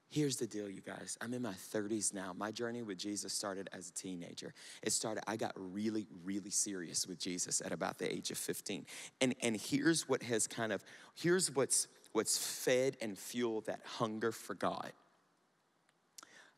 Here's the deal, you guys. I'm in my 30s now. My journey with Jesus started as a teenager. It started, I got really, really serious with Jesus at about the age of 15. And, and here's what has kind of, here's what's what's fed and fueled that hunger for God.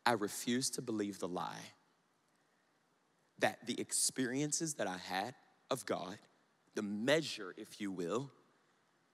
I refuse to believe the lie that the experiences that I had of God, the measure, if you will,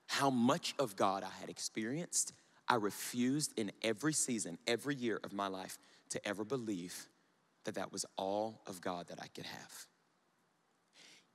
how much of God I had experienced, I refused in every season, every year of my life to ever believe that that was all of God that I could have.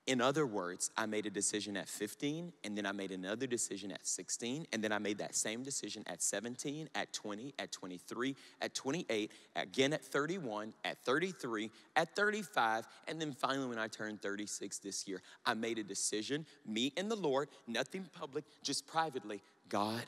In other words, I made a decision at 15, and then I made another decision at 16, and then I made that same decision at 17, at 20, at 23, at 28, again at 31, at 33, at 35, and then finally when I turned 36 this year, I made a decision, me and the Lord, nothing public, just privately. God,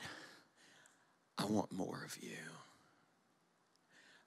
I want more of you.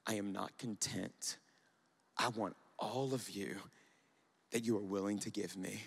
I am not content. I want all of you that you are willing to give me.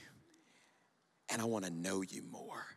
And I want to know you more.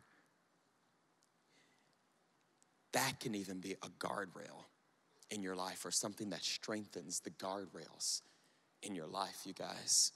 That can even be a guardrail in your life or something that strengthens the guardrails in your life, you guys.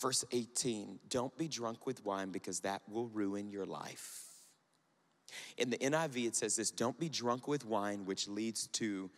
Verse 18 Don't be drunk with wine because that will ruin your life. In the NIV, it says this Don't be drunk with wine, which leads to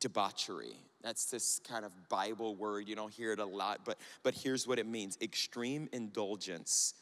debauchery. That's this kind of Bible word. You don't hear it a lot, but, but here's what it means extreme indulgence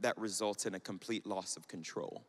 that results in a complete loss of control.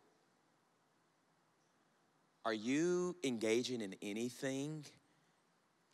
Are you engaging in anything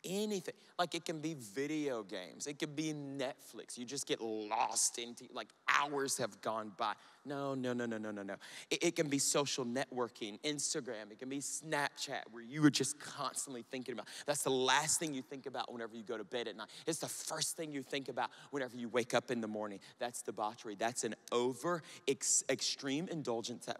anything. Like it can be video games, it can be Netflix. You just get lost into like hours have gone by. No, no, no, no, no, no, no. It, it, can be social networking, Instagram, it can be Snapchat where you are just constantly thinking about. That's the last thing you think about whenever you go to bed at night. It's the first thing you think about whenever you wake up in the morning. That's debauchery. That's an over ex- extreme indulgence that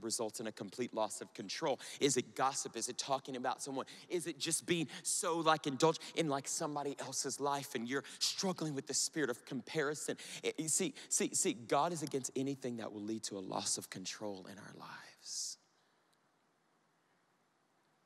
results in a complete loss of control. Is it gossip? Is it talking about someone? Is it just being so like indulged? In like somebody else's life and you're struggling with the spirit of comparison. Eh, you see, see, see, God is against anything that will lead to a loss of control in our lives.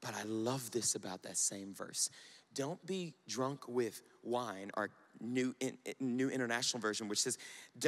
But I love this about that same verse. Don't be drunk with wine, or new, eh, new international version, which says,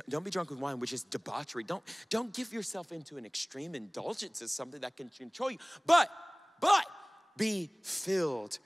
don't be drunk with wine, which is debauchery. Don't, don't give yourself into an extreme indulgence as something that can control you. But, but be filled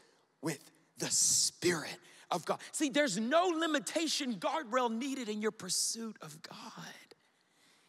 with the Spirit of God. See, there's no limitation guardrail needed in your pursuit of God.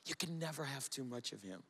You can never have too much of Him.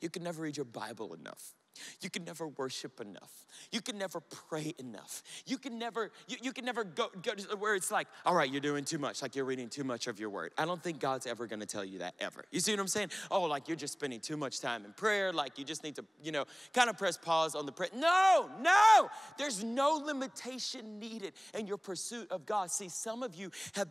You can never read your Bible enough. You can never worship enough. You can never pray enough. You can never, you, you can never go, go to where it's like, all right, you're doing too much, like you're reading too much of your word. I don't think God's ever gonna tell you that ever. You see what I'm saying? Oh, like you're just spending too much time in prayer, like you just need to, you know, kind of press pause on the prayer. No, no, there's no limitation needed in your pursuit of God. See, some of you have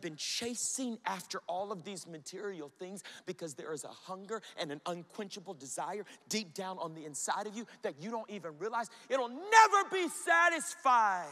been chasing after all of these material things because there is a hunger and an unquenchable desire deep down on the inside of you that you don't even realize it'll never be satisfied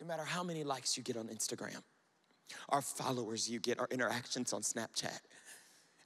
no matter how many likes you get on Instagram, our followers you get, our interactions on Snapchat,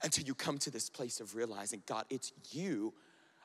until you come to this place of realizing, God, it's you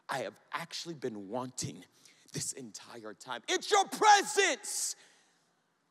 I have actually been wanting this entire time. It's your presence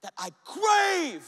that I crave.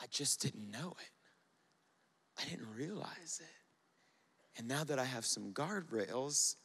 I just didn't know it, I didn't realize it. And now that I have some guardrails,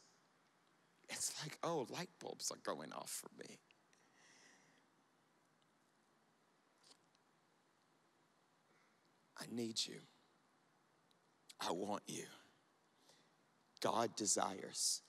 it's like, oh, light bulbs are going off for me. I need you. I want you. God desires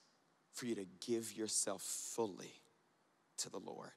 for you to give yourself fully to the Lord.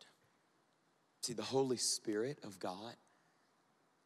See, the Holy Spirit of God,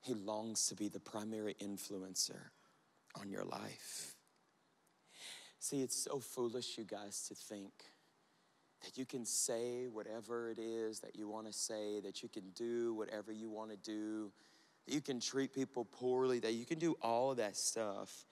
He longs to be the primary influencer on your life. See, it's so foolish, you guys, to think that you can say whatever it is that you want to say, that you can do whatever you want to do, that you can treat people poorly, that you can do all of that stuff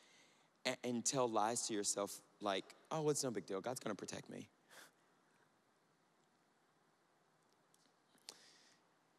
and, and tell lies to yourself like, oh, it's no big deal. God's going to protect me.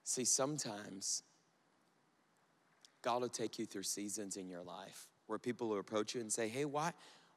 See, sometimes God will take you through seasons in your life where people will approach you and say, hey, why,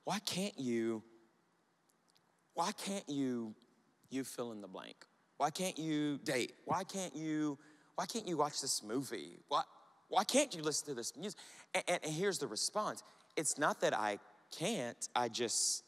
why can't you, why can't you, you fill in the blank? Why can't you date? Why can't you, why can't you watch this movie? Why, why can't you listen to this music? And, and, and here's the response it's not that I can't, I just,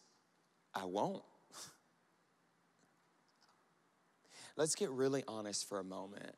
I won't. Let's get really honest for a moment.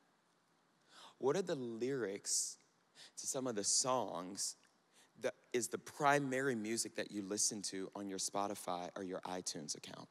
What are the lyrics to some of the songs that is the primary music that you listen to on your Spotify or your iTunes account?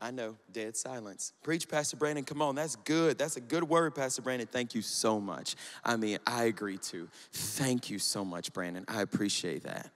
I know, dead silence. Preach, Pastor Brandon. Come on, that's good. That's a good word, Pastor Brandon. Thank you so much. I mean, I agree too. Thank you so much, Brandon. I appreciate that.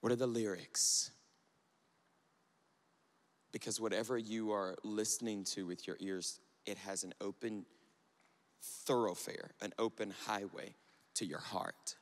What are the lyrics? Because whatever you are listening to with your ears, it has an open thoroughfare, an open highway to your heart.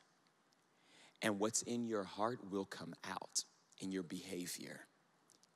And what's in your heart will come out in your behavior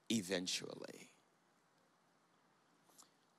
eventually.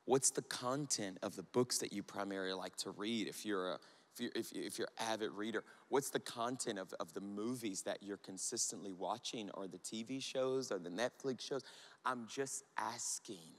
What's the content of the books that you primarily like to read if you're a if you're, if, if you're avid reader what's the content of, of the movies that you're consistently watching or the tv shows or the netflix shows i'm just asking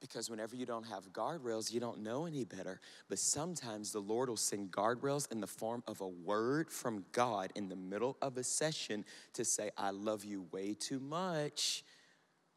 because whenever you don't have guardrails, you don't know any better. But sometimes the Lord will send guardrails in the form of a word from God in the middle of a session to say, I love you way too much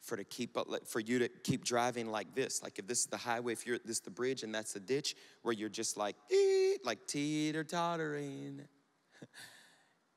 for to keep for you to keep driving like this. Like if this is the highway, if you're this is the bridge and that's the ditch, where you're just like, like teeter tottering.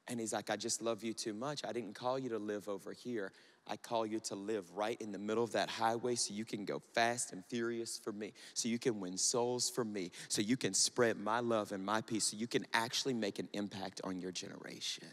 And he's like, I just love you too much. I didn't call you to live over here. I call you to live right in the middle of that highway so you can go fast and furious for me, so you can win souls for me, so you can spread my love and my peace, so you can actually make an impact on your generation.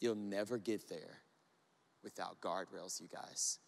You'll never get there without guardrails, you guys.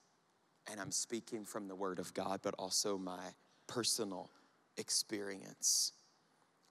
And I'm speaking from the Word of God, but also my personal experience.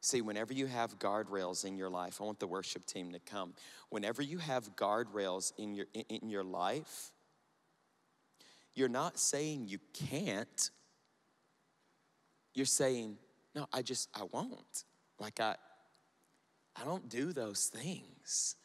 See, whenever you have guardrails in your life, I want the worship team to come. Whenever you have guardrails in your, in your life, you're not saying you can't. You're saying, no, I just, I won't. Like, I, I don't do those things.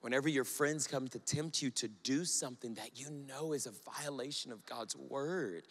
Whenever your friends come to tempt you to do something that you know is a violation of God's word,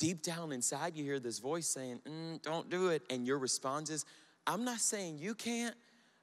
deep down inside, you hear this voice saying, mm, Don't do it. And your response is, I'm not saying you can't.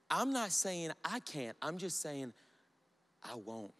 I'm not saying I can't. I'm just saying I won't.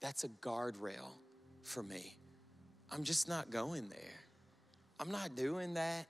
That's a guardrail for me. I'm just not going there. I'm not doing that.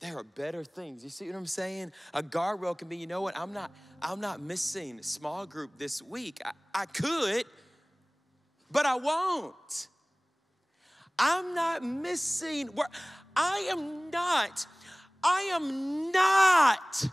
There are better things. You see what I'm saying? A guardrail can be, you know what? I'm not, I'm not missing small group this week. I, I could, but I won't. I'm not missing. I am not. I am not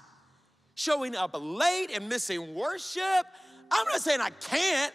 showing up late and missing worship. I'm not saying I can't.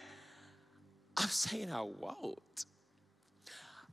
I'm saying I won't.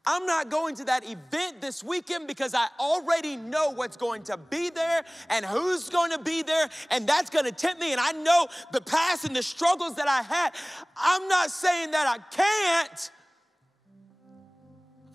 I'm not going to that event this weekend because I already know what's going to be there and who's going to be there, and that's going to tempt me. And I know the past and the struggles that I had. I'm not saying that I can't.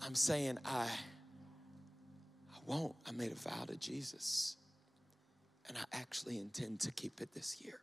I'm saying I, I won't. I made a vow to Jesus, and I actually intend to keep it this year.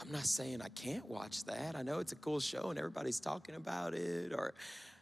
I'm not saying I can't watch that. I know it's a cool show and everybody's talking about it, or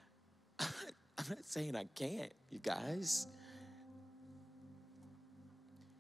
I'm not saying I can't, you guys.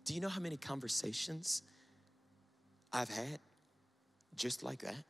Do you know how many conversations I've had just like that?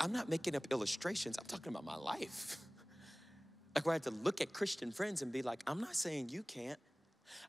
I'm not making up illustrations, I'm talking about my life. Like where I have to look at Christian friends and be like, I'm not saying you can't.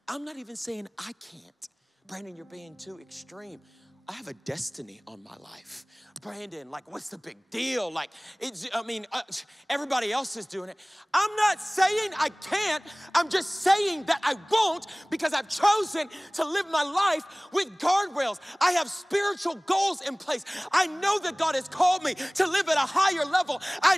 I'm not even saying I can't. Brandon, you're being too extreme. I have a destiny on my life. Brandon, like, what's the big deal? Like, it's, I mean, uh, everybody else is doing it. I'm not saying I can't. I'm just saying that I won't because I've chosen to live my life with guardrails. I have spiritual goals in place. I know that God has called me to live at a higher level. I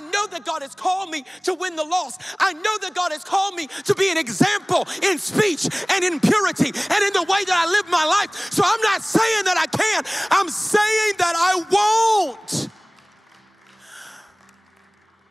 know that God has called me to win the lost. I know that God has called me to be an example in speech and in purity and in the way that I live my life. So I'm not saying that I can't. I'm saying that I won't.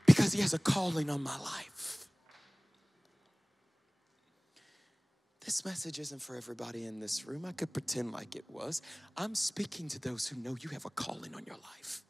Because He has a calling on my life. This message isn't for everybody in this room. I could pretend like it was. I'm speaking to those who know you have a calling on your life.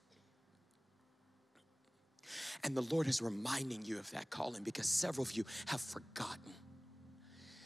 And the Lord is reminding you of that calling because several of you have forgotten.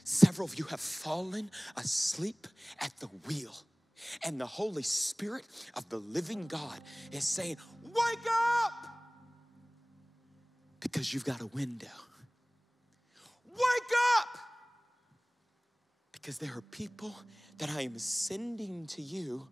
Several of you have fallen asleep at the wheel. And the Holy Spirit of the living God is saying, Wake up! Because you've got a window. Wake up! Because there are people that I am sending to you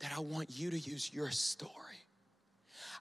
that I want you to use your story.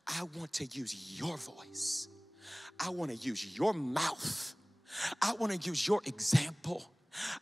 I want to use your voice. I want to use your mouth. I want to use your example.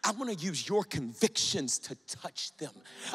I want to use your convictions to touch them.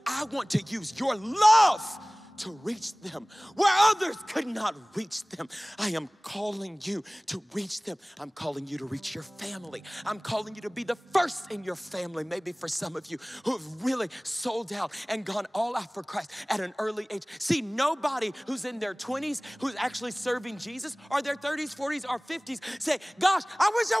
I want to use your love to reach them where others could not reach them. I am calling you to reach them. I'm calling you to reach your family. I'm calling you to be the first in your family, maybe for some of you who have really sold out and gone all out for Christ at an early age. See, nobody who's in their 20s who's actually serving Jesus or their 30s, 40s, or 50s say, Gosh, I wish I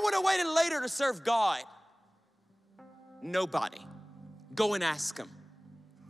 would have waited later to serve God. Nobody. Go and ask them.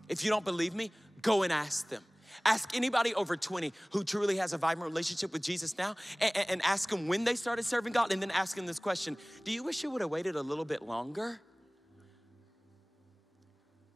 If you don't believe me, go and ask them. Ask anybody over 20 who truly has a vibrant relationship with Jesus now and, and, ask them when they started serving God and then ask them this question Do you wish you would have waited a little bit longer?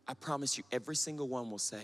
I promise you, every single one will say,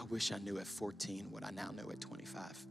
I wish I knew at 14 what I now know at 25.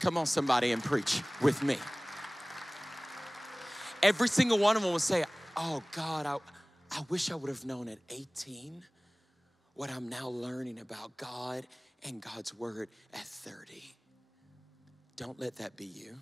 Come on, somebody, and preach with me every single one of them will say, Oh God, I, I wish I would have known at 18 what I'm now learning about God and God's word at 30. Don't let that be you.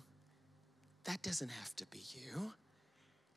That doesn't have to be you.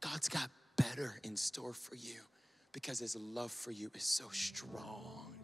God's got better in store for you because his love for you is so strong.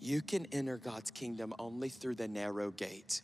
You can enter God's kingdom only through the narrow gate.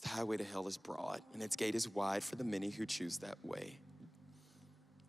The highway to hell is broad, and its gate is wide for the many who choose that way.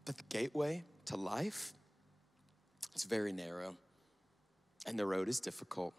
But the gateway to life, it's very narrow, and the road is difficult,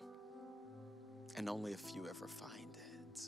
and only a few ever find it.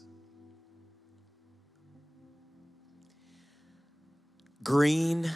Green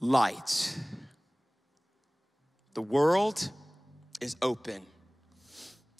light. The world is open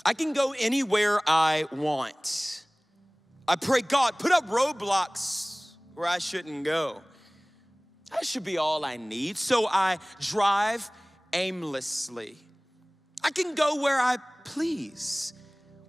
I can go anywhere I want. I pray, God, put up roadblocks where I shouldn't go. That should be all I need. So I drive aimlessly. I can go where I please.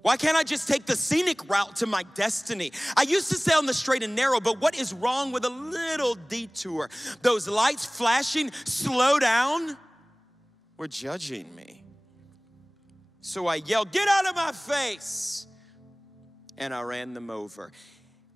Why can't I just take the scenic route to my destiny? I used to stay on the straight and narrow, but what is wrong with a little detour? Those lights flashing, slow down, were judging me. So I yelled, Get out of my face! And I ran them over.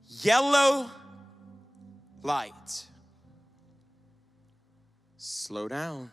Yellow light. Slow down.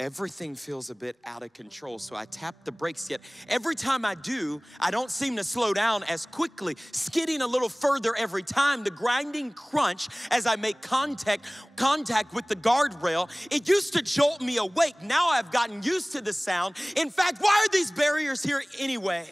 Everything feels a bit out of control. So I tap the brakes yet. Every time I do, I don't seem to slow down as quickly, skidding a little further every time. The grinding crunch as I make contact contact with the guardrail, it used to jolt me awake. Now I've gotten used to the sound. In fact, why are these barriers here anyway?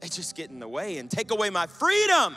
They just get in the way and take away my freedom,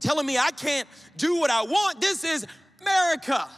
telling me I can't do what I want. This is America.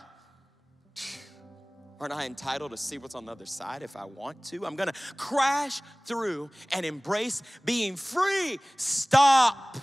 Aren't I entitled to see what's on the other side if I want to? I'm gonna crash through and embrace being free. Stop.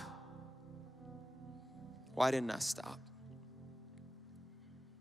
Why didn't I stop?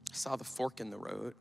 I saw the fork in the road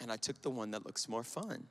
and I took the one that looks more fun.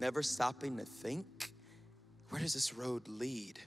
Never stopping to think, where does this road lead?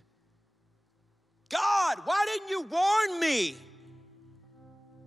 God, why didn't you warn me?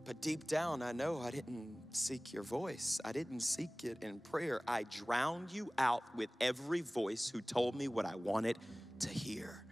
But deep down, I know I didn't seek your voice. I didn't seek it in prayer. I drowned you out with every voice who told me what I wanted to hear.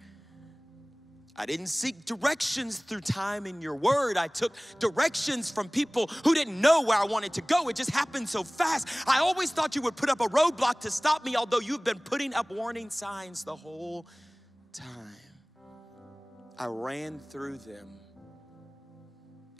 I didn't seek directions through time in your word. I took directions from people who didn't know where I wanted to go. It just happened so fast. I always thought you would put up a roadblock to stop me, although you've been putting up warning signs the whole time. I ran through them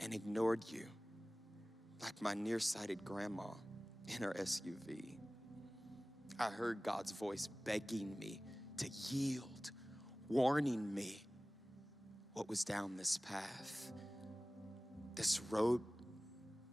and ignored you like my nearsighted grandma in her SUV. I heard God's voice begging me to yield, warning me what was down this path. This road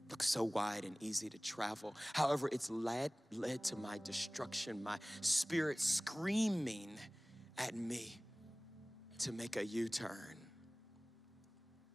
looks so wide and easy to travel. However, it's led, led to my destruction, my spirit screaming at me to make a U turn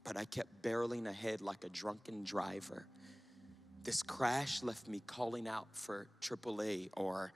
but I kept barreling ahead like a drunken driver. This crash left me calling out for AAA or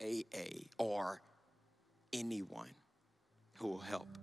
AA or anyone who will help.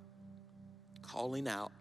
Calling out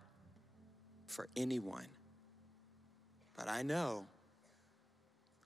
for anyone. But I know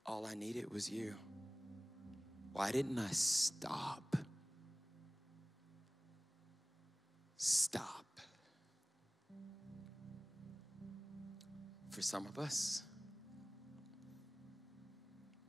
all I needed was you. Why didn't I stop? Stop. For some of us.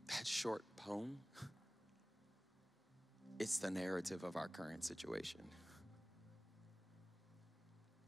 That short poem, it's the narrative of our current situation.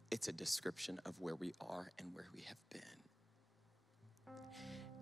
It's a description of where we are and where we have been.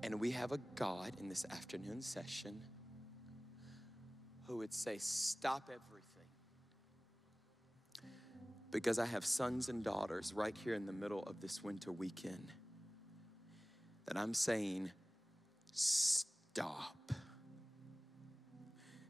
And we have a God in this afternoon session who would say, Stop everything. Because I have sons and daughters right here in the middle of this winter weekend that I'm saying, stop.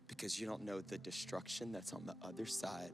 Because you don't know the destruction that's on the other side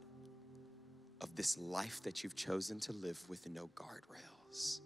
of this life that you've chosen to live with no guardrails.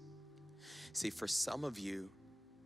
See, for some of you,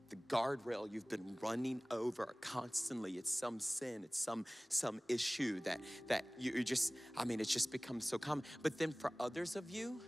the guardrail you've been running over constantly it's some sin it's some some issue that that you just i mean it's just become so common but then for others of you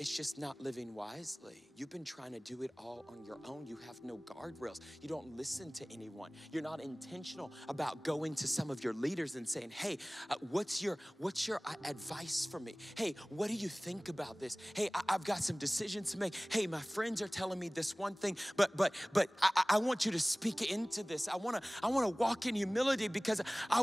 it's just not living wisely. You've been trying to do it all on your own. You have no guardrails. You don't listen to anyone. You're not intentional about going to some of your leaders and saying, "Hey, uh, what's your what's your uh, advice for me? Hey, what do you think about this? Hey, I, have got some decisions to make. Hey, my friends are telling me this one thing, but but but I, I want you to speak into this. I want to I want to walk in humility because I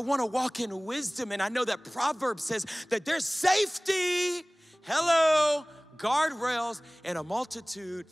want to walk in wisdom, and I know that Proverbs says that there's safety. Hello guardrails, and a multitude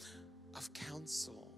of counsel.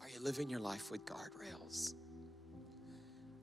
Are you living your life with guardrails?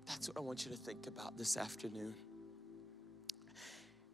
That's what I want you to think about this afternoon.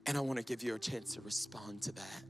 And I want to give you a chance to respond to that.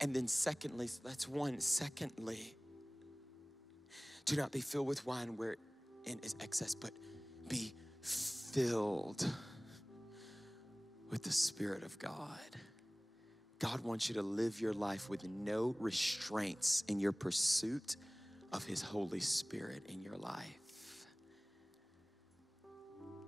And then, secondly, that's one. Secondly, do not be filled with wine where in is excess, but be filled with the Spirit of God. God wants you to live your life with no restraints in your pursuit of His Holy Spirit in your life.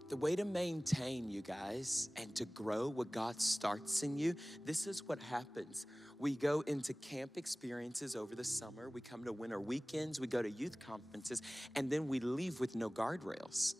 The way to maintain, you guys, and to grow what God starts in you, this is what happens. We go into camp experiences over the summer, we come to winter weekends, we go to youth conferences, and then we leave with no guardrails.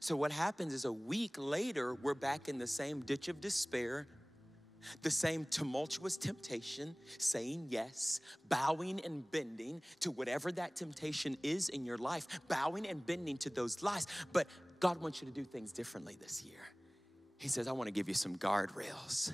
So, what happens is a week later, we're back in the same ditch of despair, the same tumultuous temptation, saying yes, bowing and bending to whatever that temptation is in your life, bowing and bending to those lies. But God wants you to do things differently this year. He says, I want to give you some guardrails.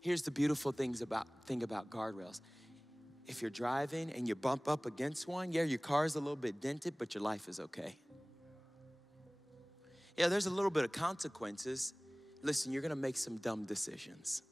Here's the beautiful things about thing about guardrails. If you're driving and you bump up against one, yeah, your car's a little bit dented, but your life is okay. Yeah, there's a little bit of consequences. Listen, you're gonna make some dumb decisions.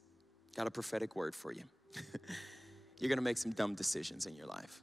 Got a prophetic word for you. you're gonna make some dumb decisions in your life.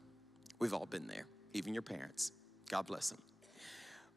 We've all been there, even your parents. God bless them.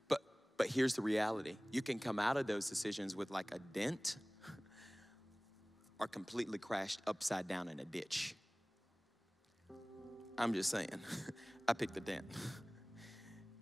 But but here's the reality. You can come out of those decisions with like a dent or completely crashed upside down in a ditch. I'm just saying. I picked the dent.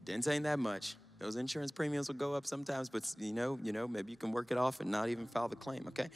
Dents ain't that much. Those insurance premiums will go up sometimes, but you know, you know, maybe you can work it off and not even file the claim, okay?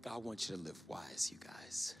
God wants you to live wise, you guys.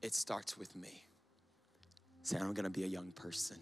It starts with me. Say, I'm gonna be a young person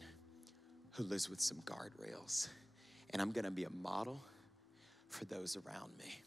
who lives with some guardrails, and I'm gonna be a model for those around me.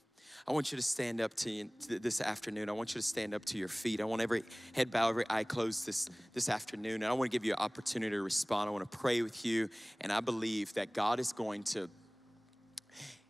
I want you to stand up to you this afternoon. I want you to stand up to your feet. I want every head bow, every eye closed this, this afternoon. And I want to give you an opportunity to respond. I want to pray with you. And I believe that God is going to,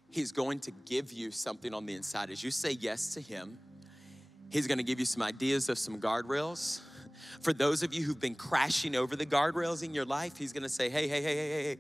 He's going to give you something on the inside. As you say yes to Him, He's going to give you some ideas of some guardrails. For those of you who've been crashing over the guardrails in your life, He's going to say, hey, hey, hey, hey, hey, hey.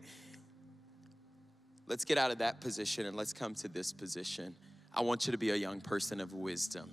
Let's get out of that position and let's come to this position. I want you to be a young person of wisdom.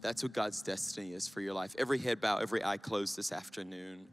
That's what God's destiny is for your life. Every head bow, every eye closed this afternoon.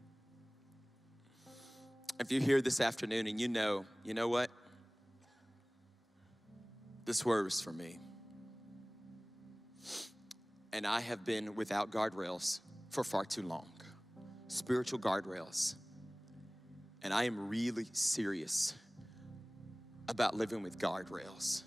If you're here this afternoon and you know, you know what? This word is for me. And I have been without guardrails for far too long spiritual guardrails. And I am really serious about living with guardrails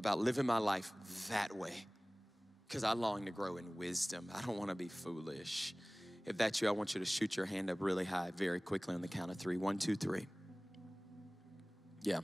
about living my life that way because I long to grow in wisdom. I don't want to be foolish. If that's you, I want you to shoot your hand up really high very quickly on the count of three. One, two, three. Yeah.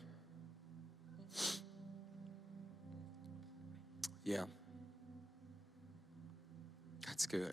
Yeah. That's good.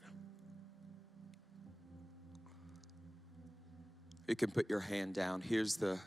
You can put your hand down. Here's the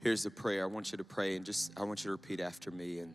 here's the prayer. I want you to pray and just I want you to repeat after me and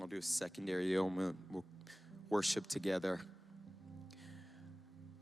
I'll do a secondary element. We'll worship together.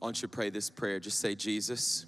I want you pray this prayer. Just say, Jesus,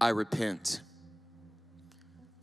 I repent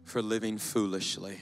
for living foolishly.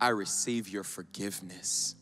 I receive your forgiveness.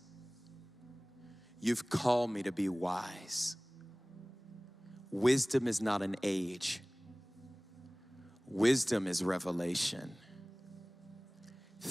You've called me to be wise. Wisdom is not an age, wisdom is revelation.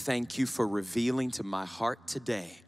Thank you for revealing to my heart today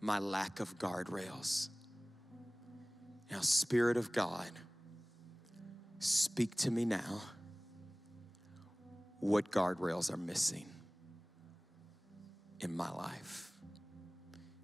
my lack of guardrails. Now, Spirit of God, speak to me now what guardrails are missing in my life.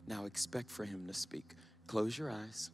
Now, expect for Him to speak. Close your eyes.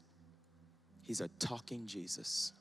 He's a talking Jesus.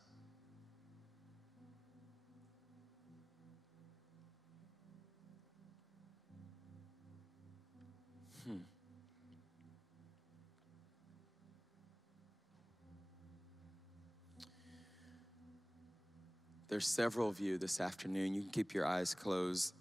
There's several of you this afternoon. You can keep your eyes closed.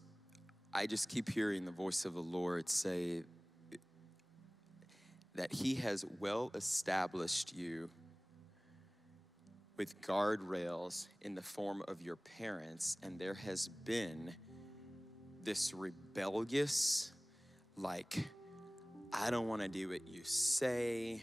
I just keep hearing the voice of the Lord say that He has well established you with guardrails in the form of your parents, and there has been this rebellious, like, I don't want to do what you say,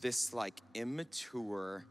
this like immature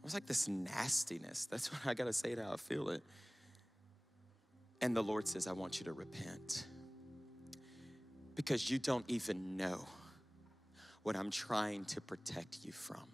it was like this nastiness. That's what I got to say it how I feel it. And the Lord says, I want you to repent because you don't even know what I'm trying to protect you from.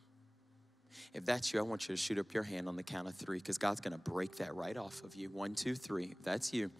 If that's you, I want you to shoot up your hand on the count of three because God's going to break that right off of you. One, two, three. That's you.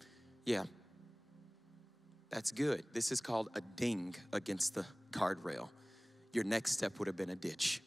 Yeah. That's good. This is called a ding against the guardrail. Your next step would have been a ditch.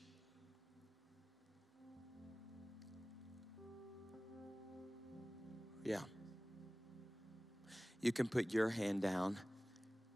Yeah. you can put your hand down,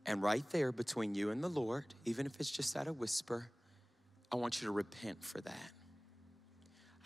and right there between you and the Lord, even if it's just at a whisper, I want you to repent for that.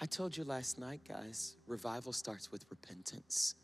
I told you last night, guys, revival starts with repentance.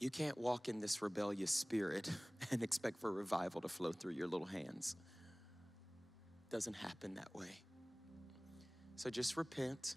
You can't walk in this rebellious spirit and expect for revival to flow through your little hands. Doesn't happen that way. So just repent.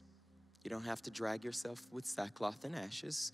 You don't have to drag yourself with sackcloth and ashes.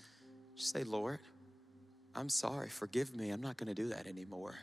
Just say, Lord, I'm sorry, forgive me. I'm not going to do that anymore.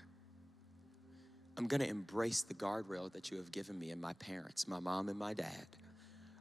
I'm going to embrace the guardrail that you have given me and my parents, my mom and my dad.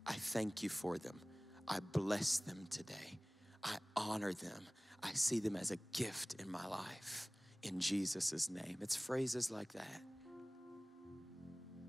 I thank you for them. I bless them today. I honor them. I see them as a gift in my life in Jesus' name. It's phrases like that.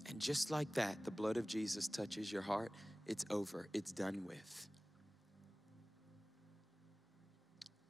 And just like that, the blood of Jesus touches your heart, it's over, it's done with.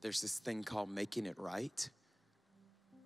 There's this thing called making it right,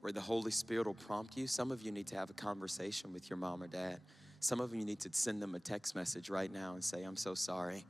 where the Holy Spirit will prompt you. Some of you need to have a conversation with your mom or dad. Some of you need to send them a text message right now and say, I'm so sorry.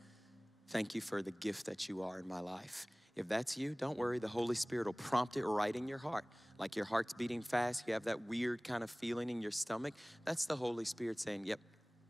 Thank you for the gift that you are in my life. If that's you, don't worry. The Holy Spirit will prompt it right in your heart. Like your heart's beating fast, you have that weird kind of feeling in your stomach. That's the Holy Spirit saying, Yep,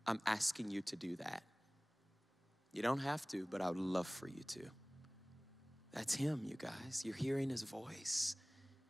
I'm asking you to do that. You don't have to, but I would love for you to. That's Him, you guys. You're hearing His voice.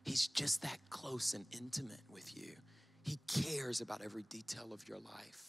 He's just that close and intimate with you. He cares about every detail of your life.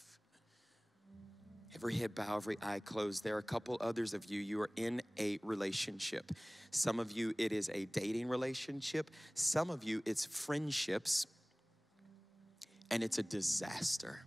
Every head bow, every eye closed. There are a couple others of you, you are in a relationship. Some of you, it is a dating relationship. Some of you, it's friendships, and it's a disaster.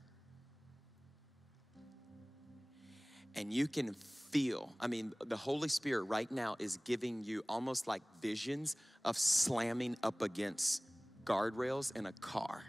And you can feel, I mean, the Holy Spirit right now is giving you almost like visions of slamming up against guardrails in a car.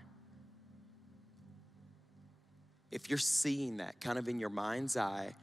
If you're seeing that kind of in your mind's eye,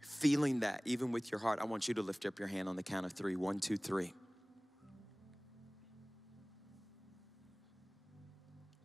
feeling that even with your heart, I want you to lift up your hand on the count of three. One, two, three.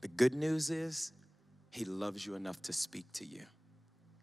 The good news is, He loves you enough to speak to you.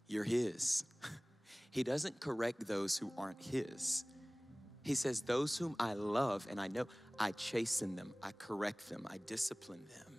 You're His. He doesn't correct those who aren't His. He says, Those whom I love and I know, I chasten them, I correct them, I discipline them.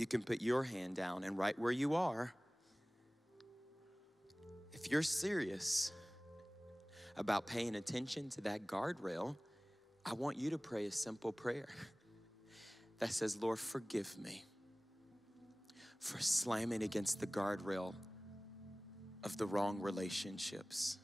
You can put your hand down and right where you are, if you're serious about paying attention to that guardrail, I want you to pray a simple prayer that says, Lord, forgive me for slamming against the guardrail of the wrong relationships.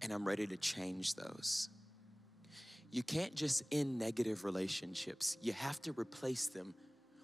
And I'm ready to change those. You can't just end negative relationships, you have to replace them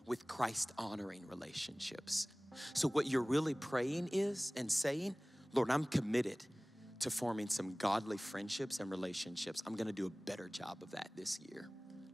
with Christ honoring relationships. So, what you're really praying is and saying, Lord, I'm committed to forming some godly friendships and relationships. I'm gonna do a better job of that this year,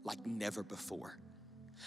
like never before.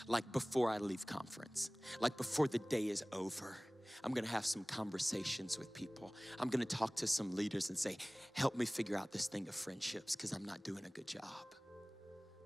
Like before I leave conference, like before the day is over. I'm gonna have some conversations with people. I'm gonna talk to some leaders and say, help me figure out this thing of friendships because I'm not doing a good job.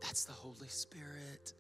That's the Holy Spirit.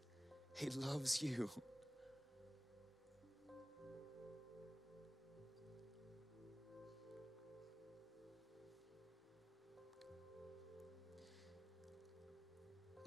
He loves you.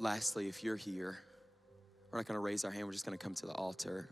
Lastly, if you're here, we're not going to raise our hand, we're just going to come to the altar.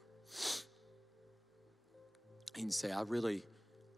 And say, I really,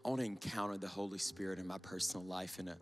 want to encounter the Holy Spirit in my personal life in a,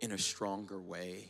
in a stronger way.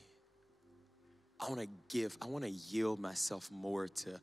I want to give, I want to yield myself more to,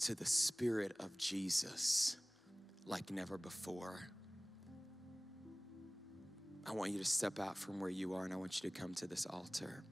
to the Spirit of Jesus like never before. I want you to step out from where you are and I want you to come to this altar.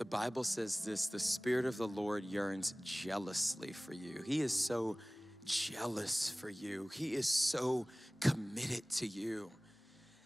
The Bible says this the Spirit of the Lord yearns jealously for you. He is so jealous for you, He is so committed to you.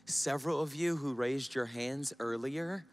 Several of you who raised your hands earlier,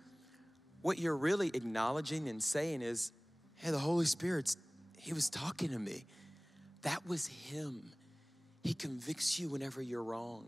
what you're really acknowledging and saying is, hey, the Holy Spirit's, He was talking to me. That was Him. He convicts you whenever you're wrong.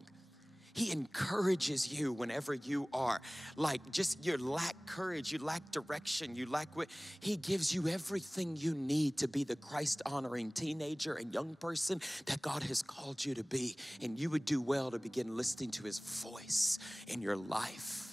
He encourages you whenever you are like just you lack courage, you lack direction, you lack what He gives you everything you need to be the Christ honoring teenager and young person that God has called you to be. And you would do well to begin listening to His voice in your life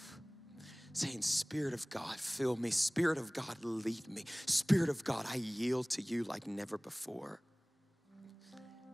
saying, Spirit of God, fill me. Spirit of God, lead me. Spirit of God, I yield to you like never before.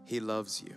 He loves you.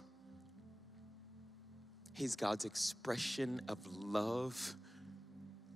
He's God's expression of love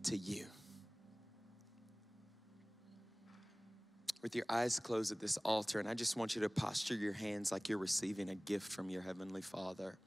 to you. With your eyes closed at this altar, and I just want you to posture your hands like you're receiving a gift from your Heavenly Father.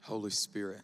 Holy Spirit,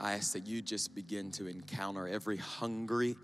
I ask that you just begin to encounter every hungry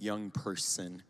young person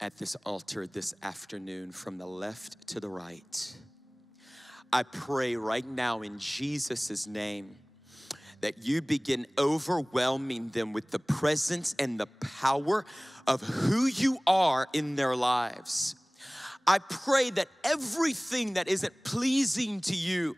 at this altar this afternoon from the left to the right. I pray right now in Jesus' name that you begin overwhelming them with the presence and the power of who you are in their lives. I pray that everything that isn't pleasing to you,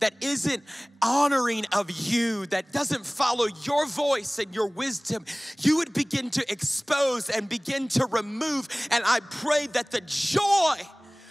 that isn't honoring of you, that doesn't follow your voice and your wisdom, you would begin to expose and begin to remove. And I pray that the joy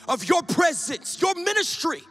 of your presence, your ministry,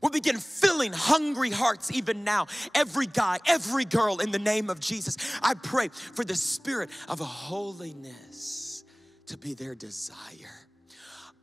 will begin filling hungry hearts even now. Every guy, every girl, in the name of Jesus, I pray for the spirit of holiness to be their desire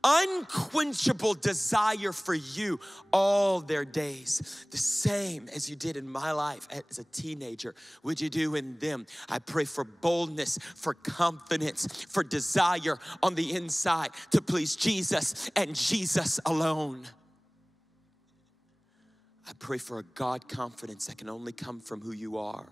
unquenchable desire for you all their days. The same as you did in my life as a teenager, would you do in them? I pray for boldness, for confidence, for desire on the inside to please Jesus and Jesus alone. I pray for a God confidence that can only come from who you are.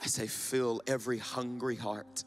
I say, fill every hungry heart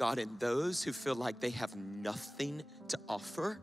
God, in those who feel like they have nothing to offer,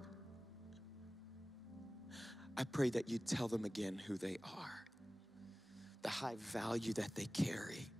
I pray that you tell them again who they are, the high value that they carry.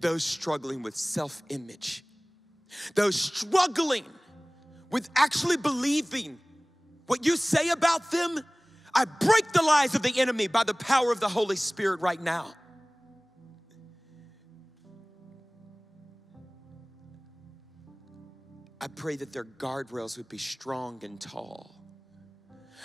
Those struggling with self image, those struggling with actually believing what you say about them, I break the lies of the enemy by the power of the Holy Spirit right now. I pray that their guardrails would be strong and tall.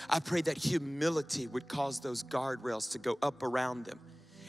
I pray that humility would cause those guardrails to go up around them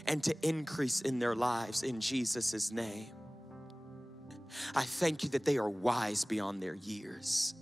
and to increase in their lives in Jesus' name. I thank you that they are wise beyond their years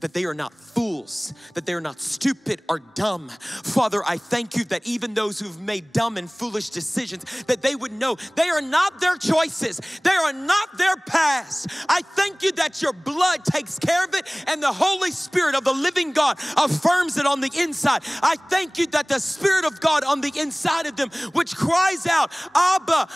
that they are not fools, that they are not stupid or dumb. Father, I thank you that even those who've made dumb and foolish decisions, that they would know they are not their choices, they are not their past. I thank you that your blood takes care of it and the Holy Spirit of the living God affirms it on the inside. I thank you that the Spirit of God on the inside of them, which cries out, Abba,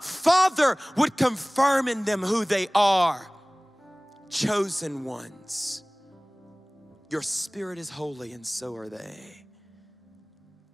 Father, would confirm in them who they are chosen ones your spirit is holy, and so are they.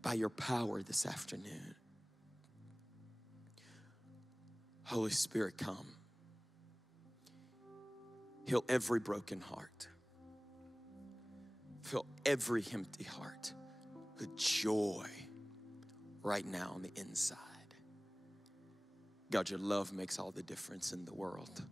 By your power this afternoon. Holy Spirit, come. Heal every broken heart. Fill every empty heart with joy right now on the inside. God, your love makes all the difference in the world.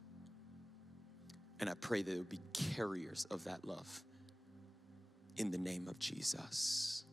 And I pray that it would be carriers of that love in the name of Jesus.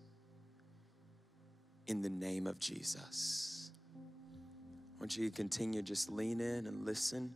In the name of Jesus. I want you to continue, just lean in and listen.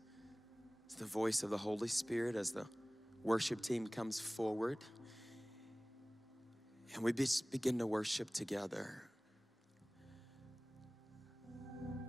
It's the voice of the Holy Spirit as the worship team comes forward. And we begin to worship together.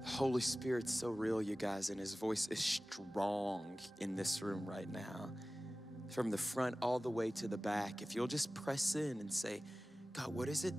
The Holy Spirit's so real, you guys, and His voice is strong in this room right now from the front all the way to the back, if you'll just press in and say, God, what is it?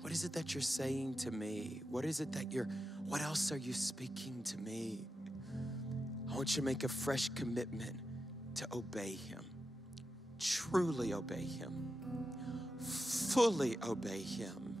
What is it that you're saying to me? What is it that you're, what else are you speaking to me? I want you to make a fresh commitment to obey Him, truly obey Him, fully obey Him.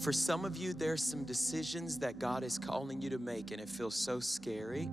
For some of you, there's some decisions that God is calling you to make, and it feels so scary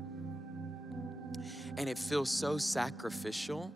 and it feels so sacrificial.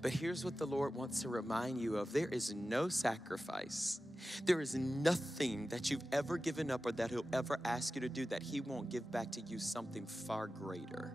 But here's what the Lord wants to remind you of there is no sacrifice. There is nothing that you've ever given up or that He'll ever ask you to do that He won't give back to you something far greater.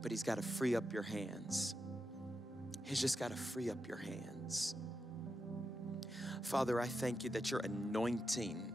But He's got to free up your hands. He's just got to free up your hands. Father, I thank you that your anointing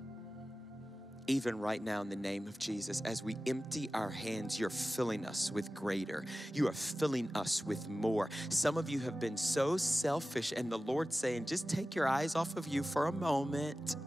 even right now in the name of Jesus, as we empty our hands, you're filling us with greater. You are filling us with more. Some of you have been so selfish, and the Lord's saying, just take your eyes off of you for a moment.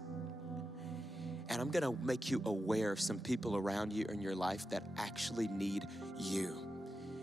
And I'm gonna make you aware of some people around you in your life that actually need you.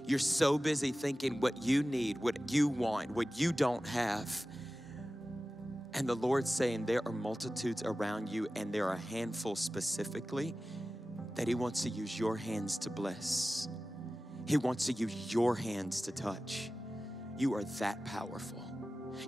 You're so busy thinking what you need, what you want, what you don't have and the Lord's saying there are multitudes around you, and there are a handful specifically that He wants to use your hands to bless. He wants to use your hands to touch. You are that powerful.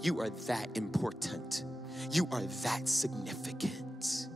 You are that important. You are that significant.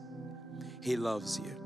He loves you.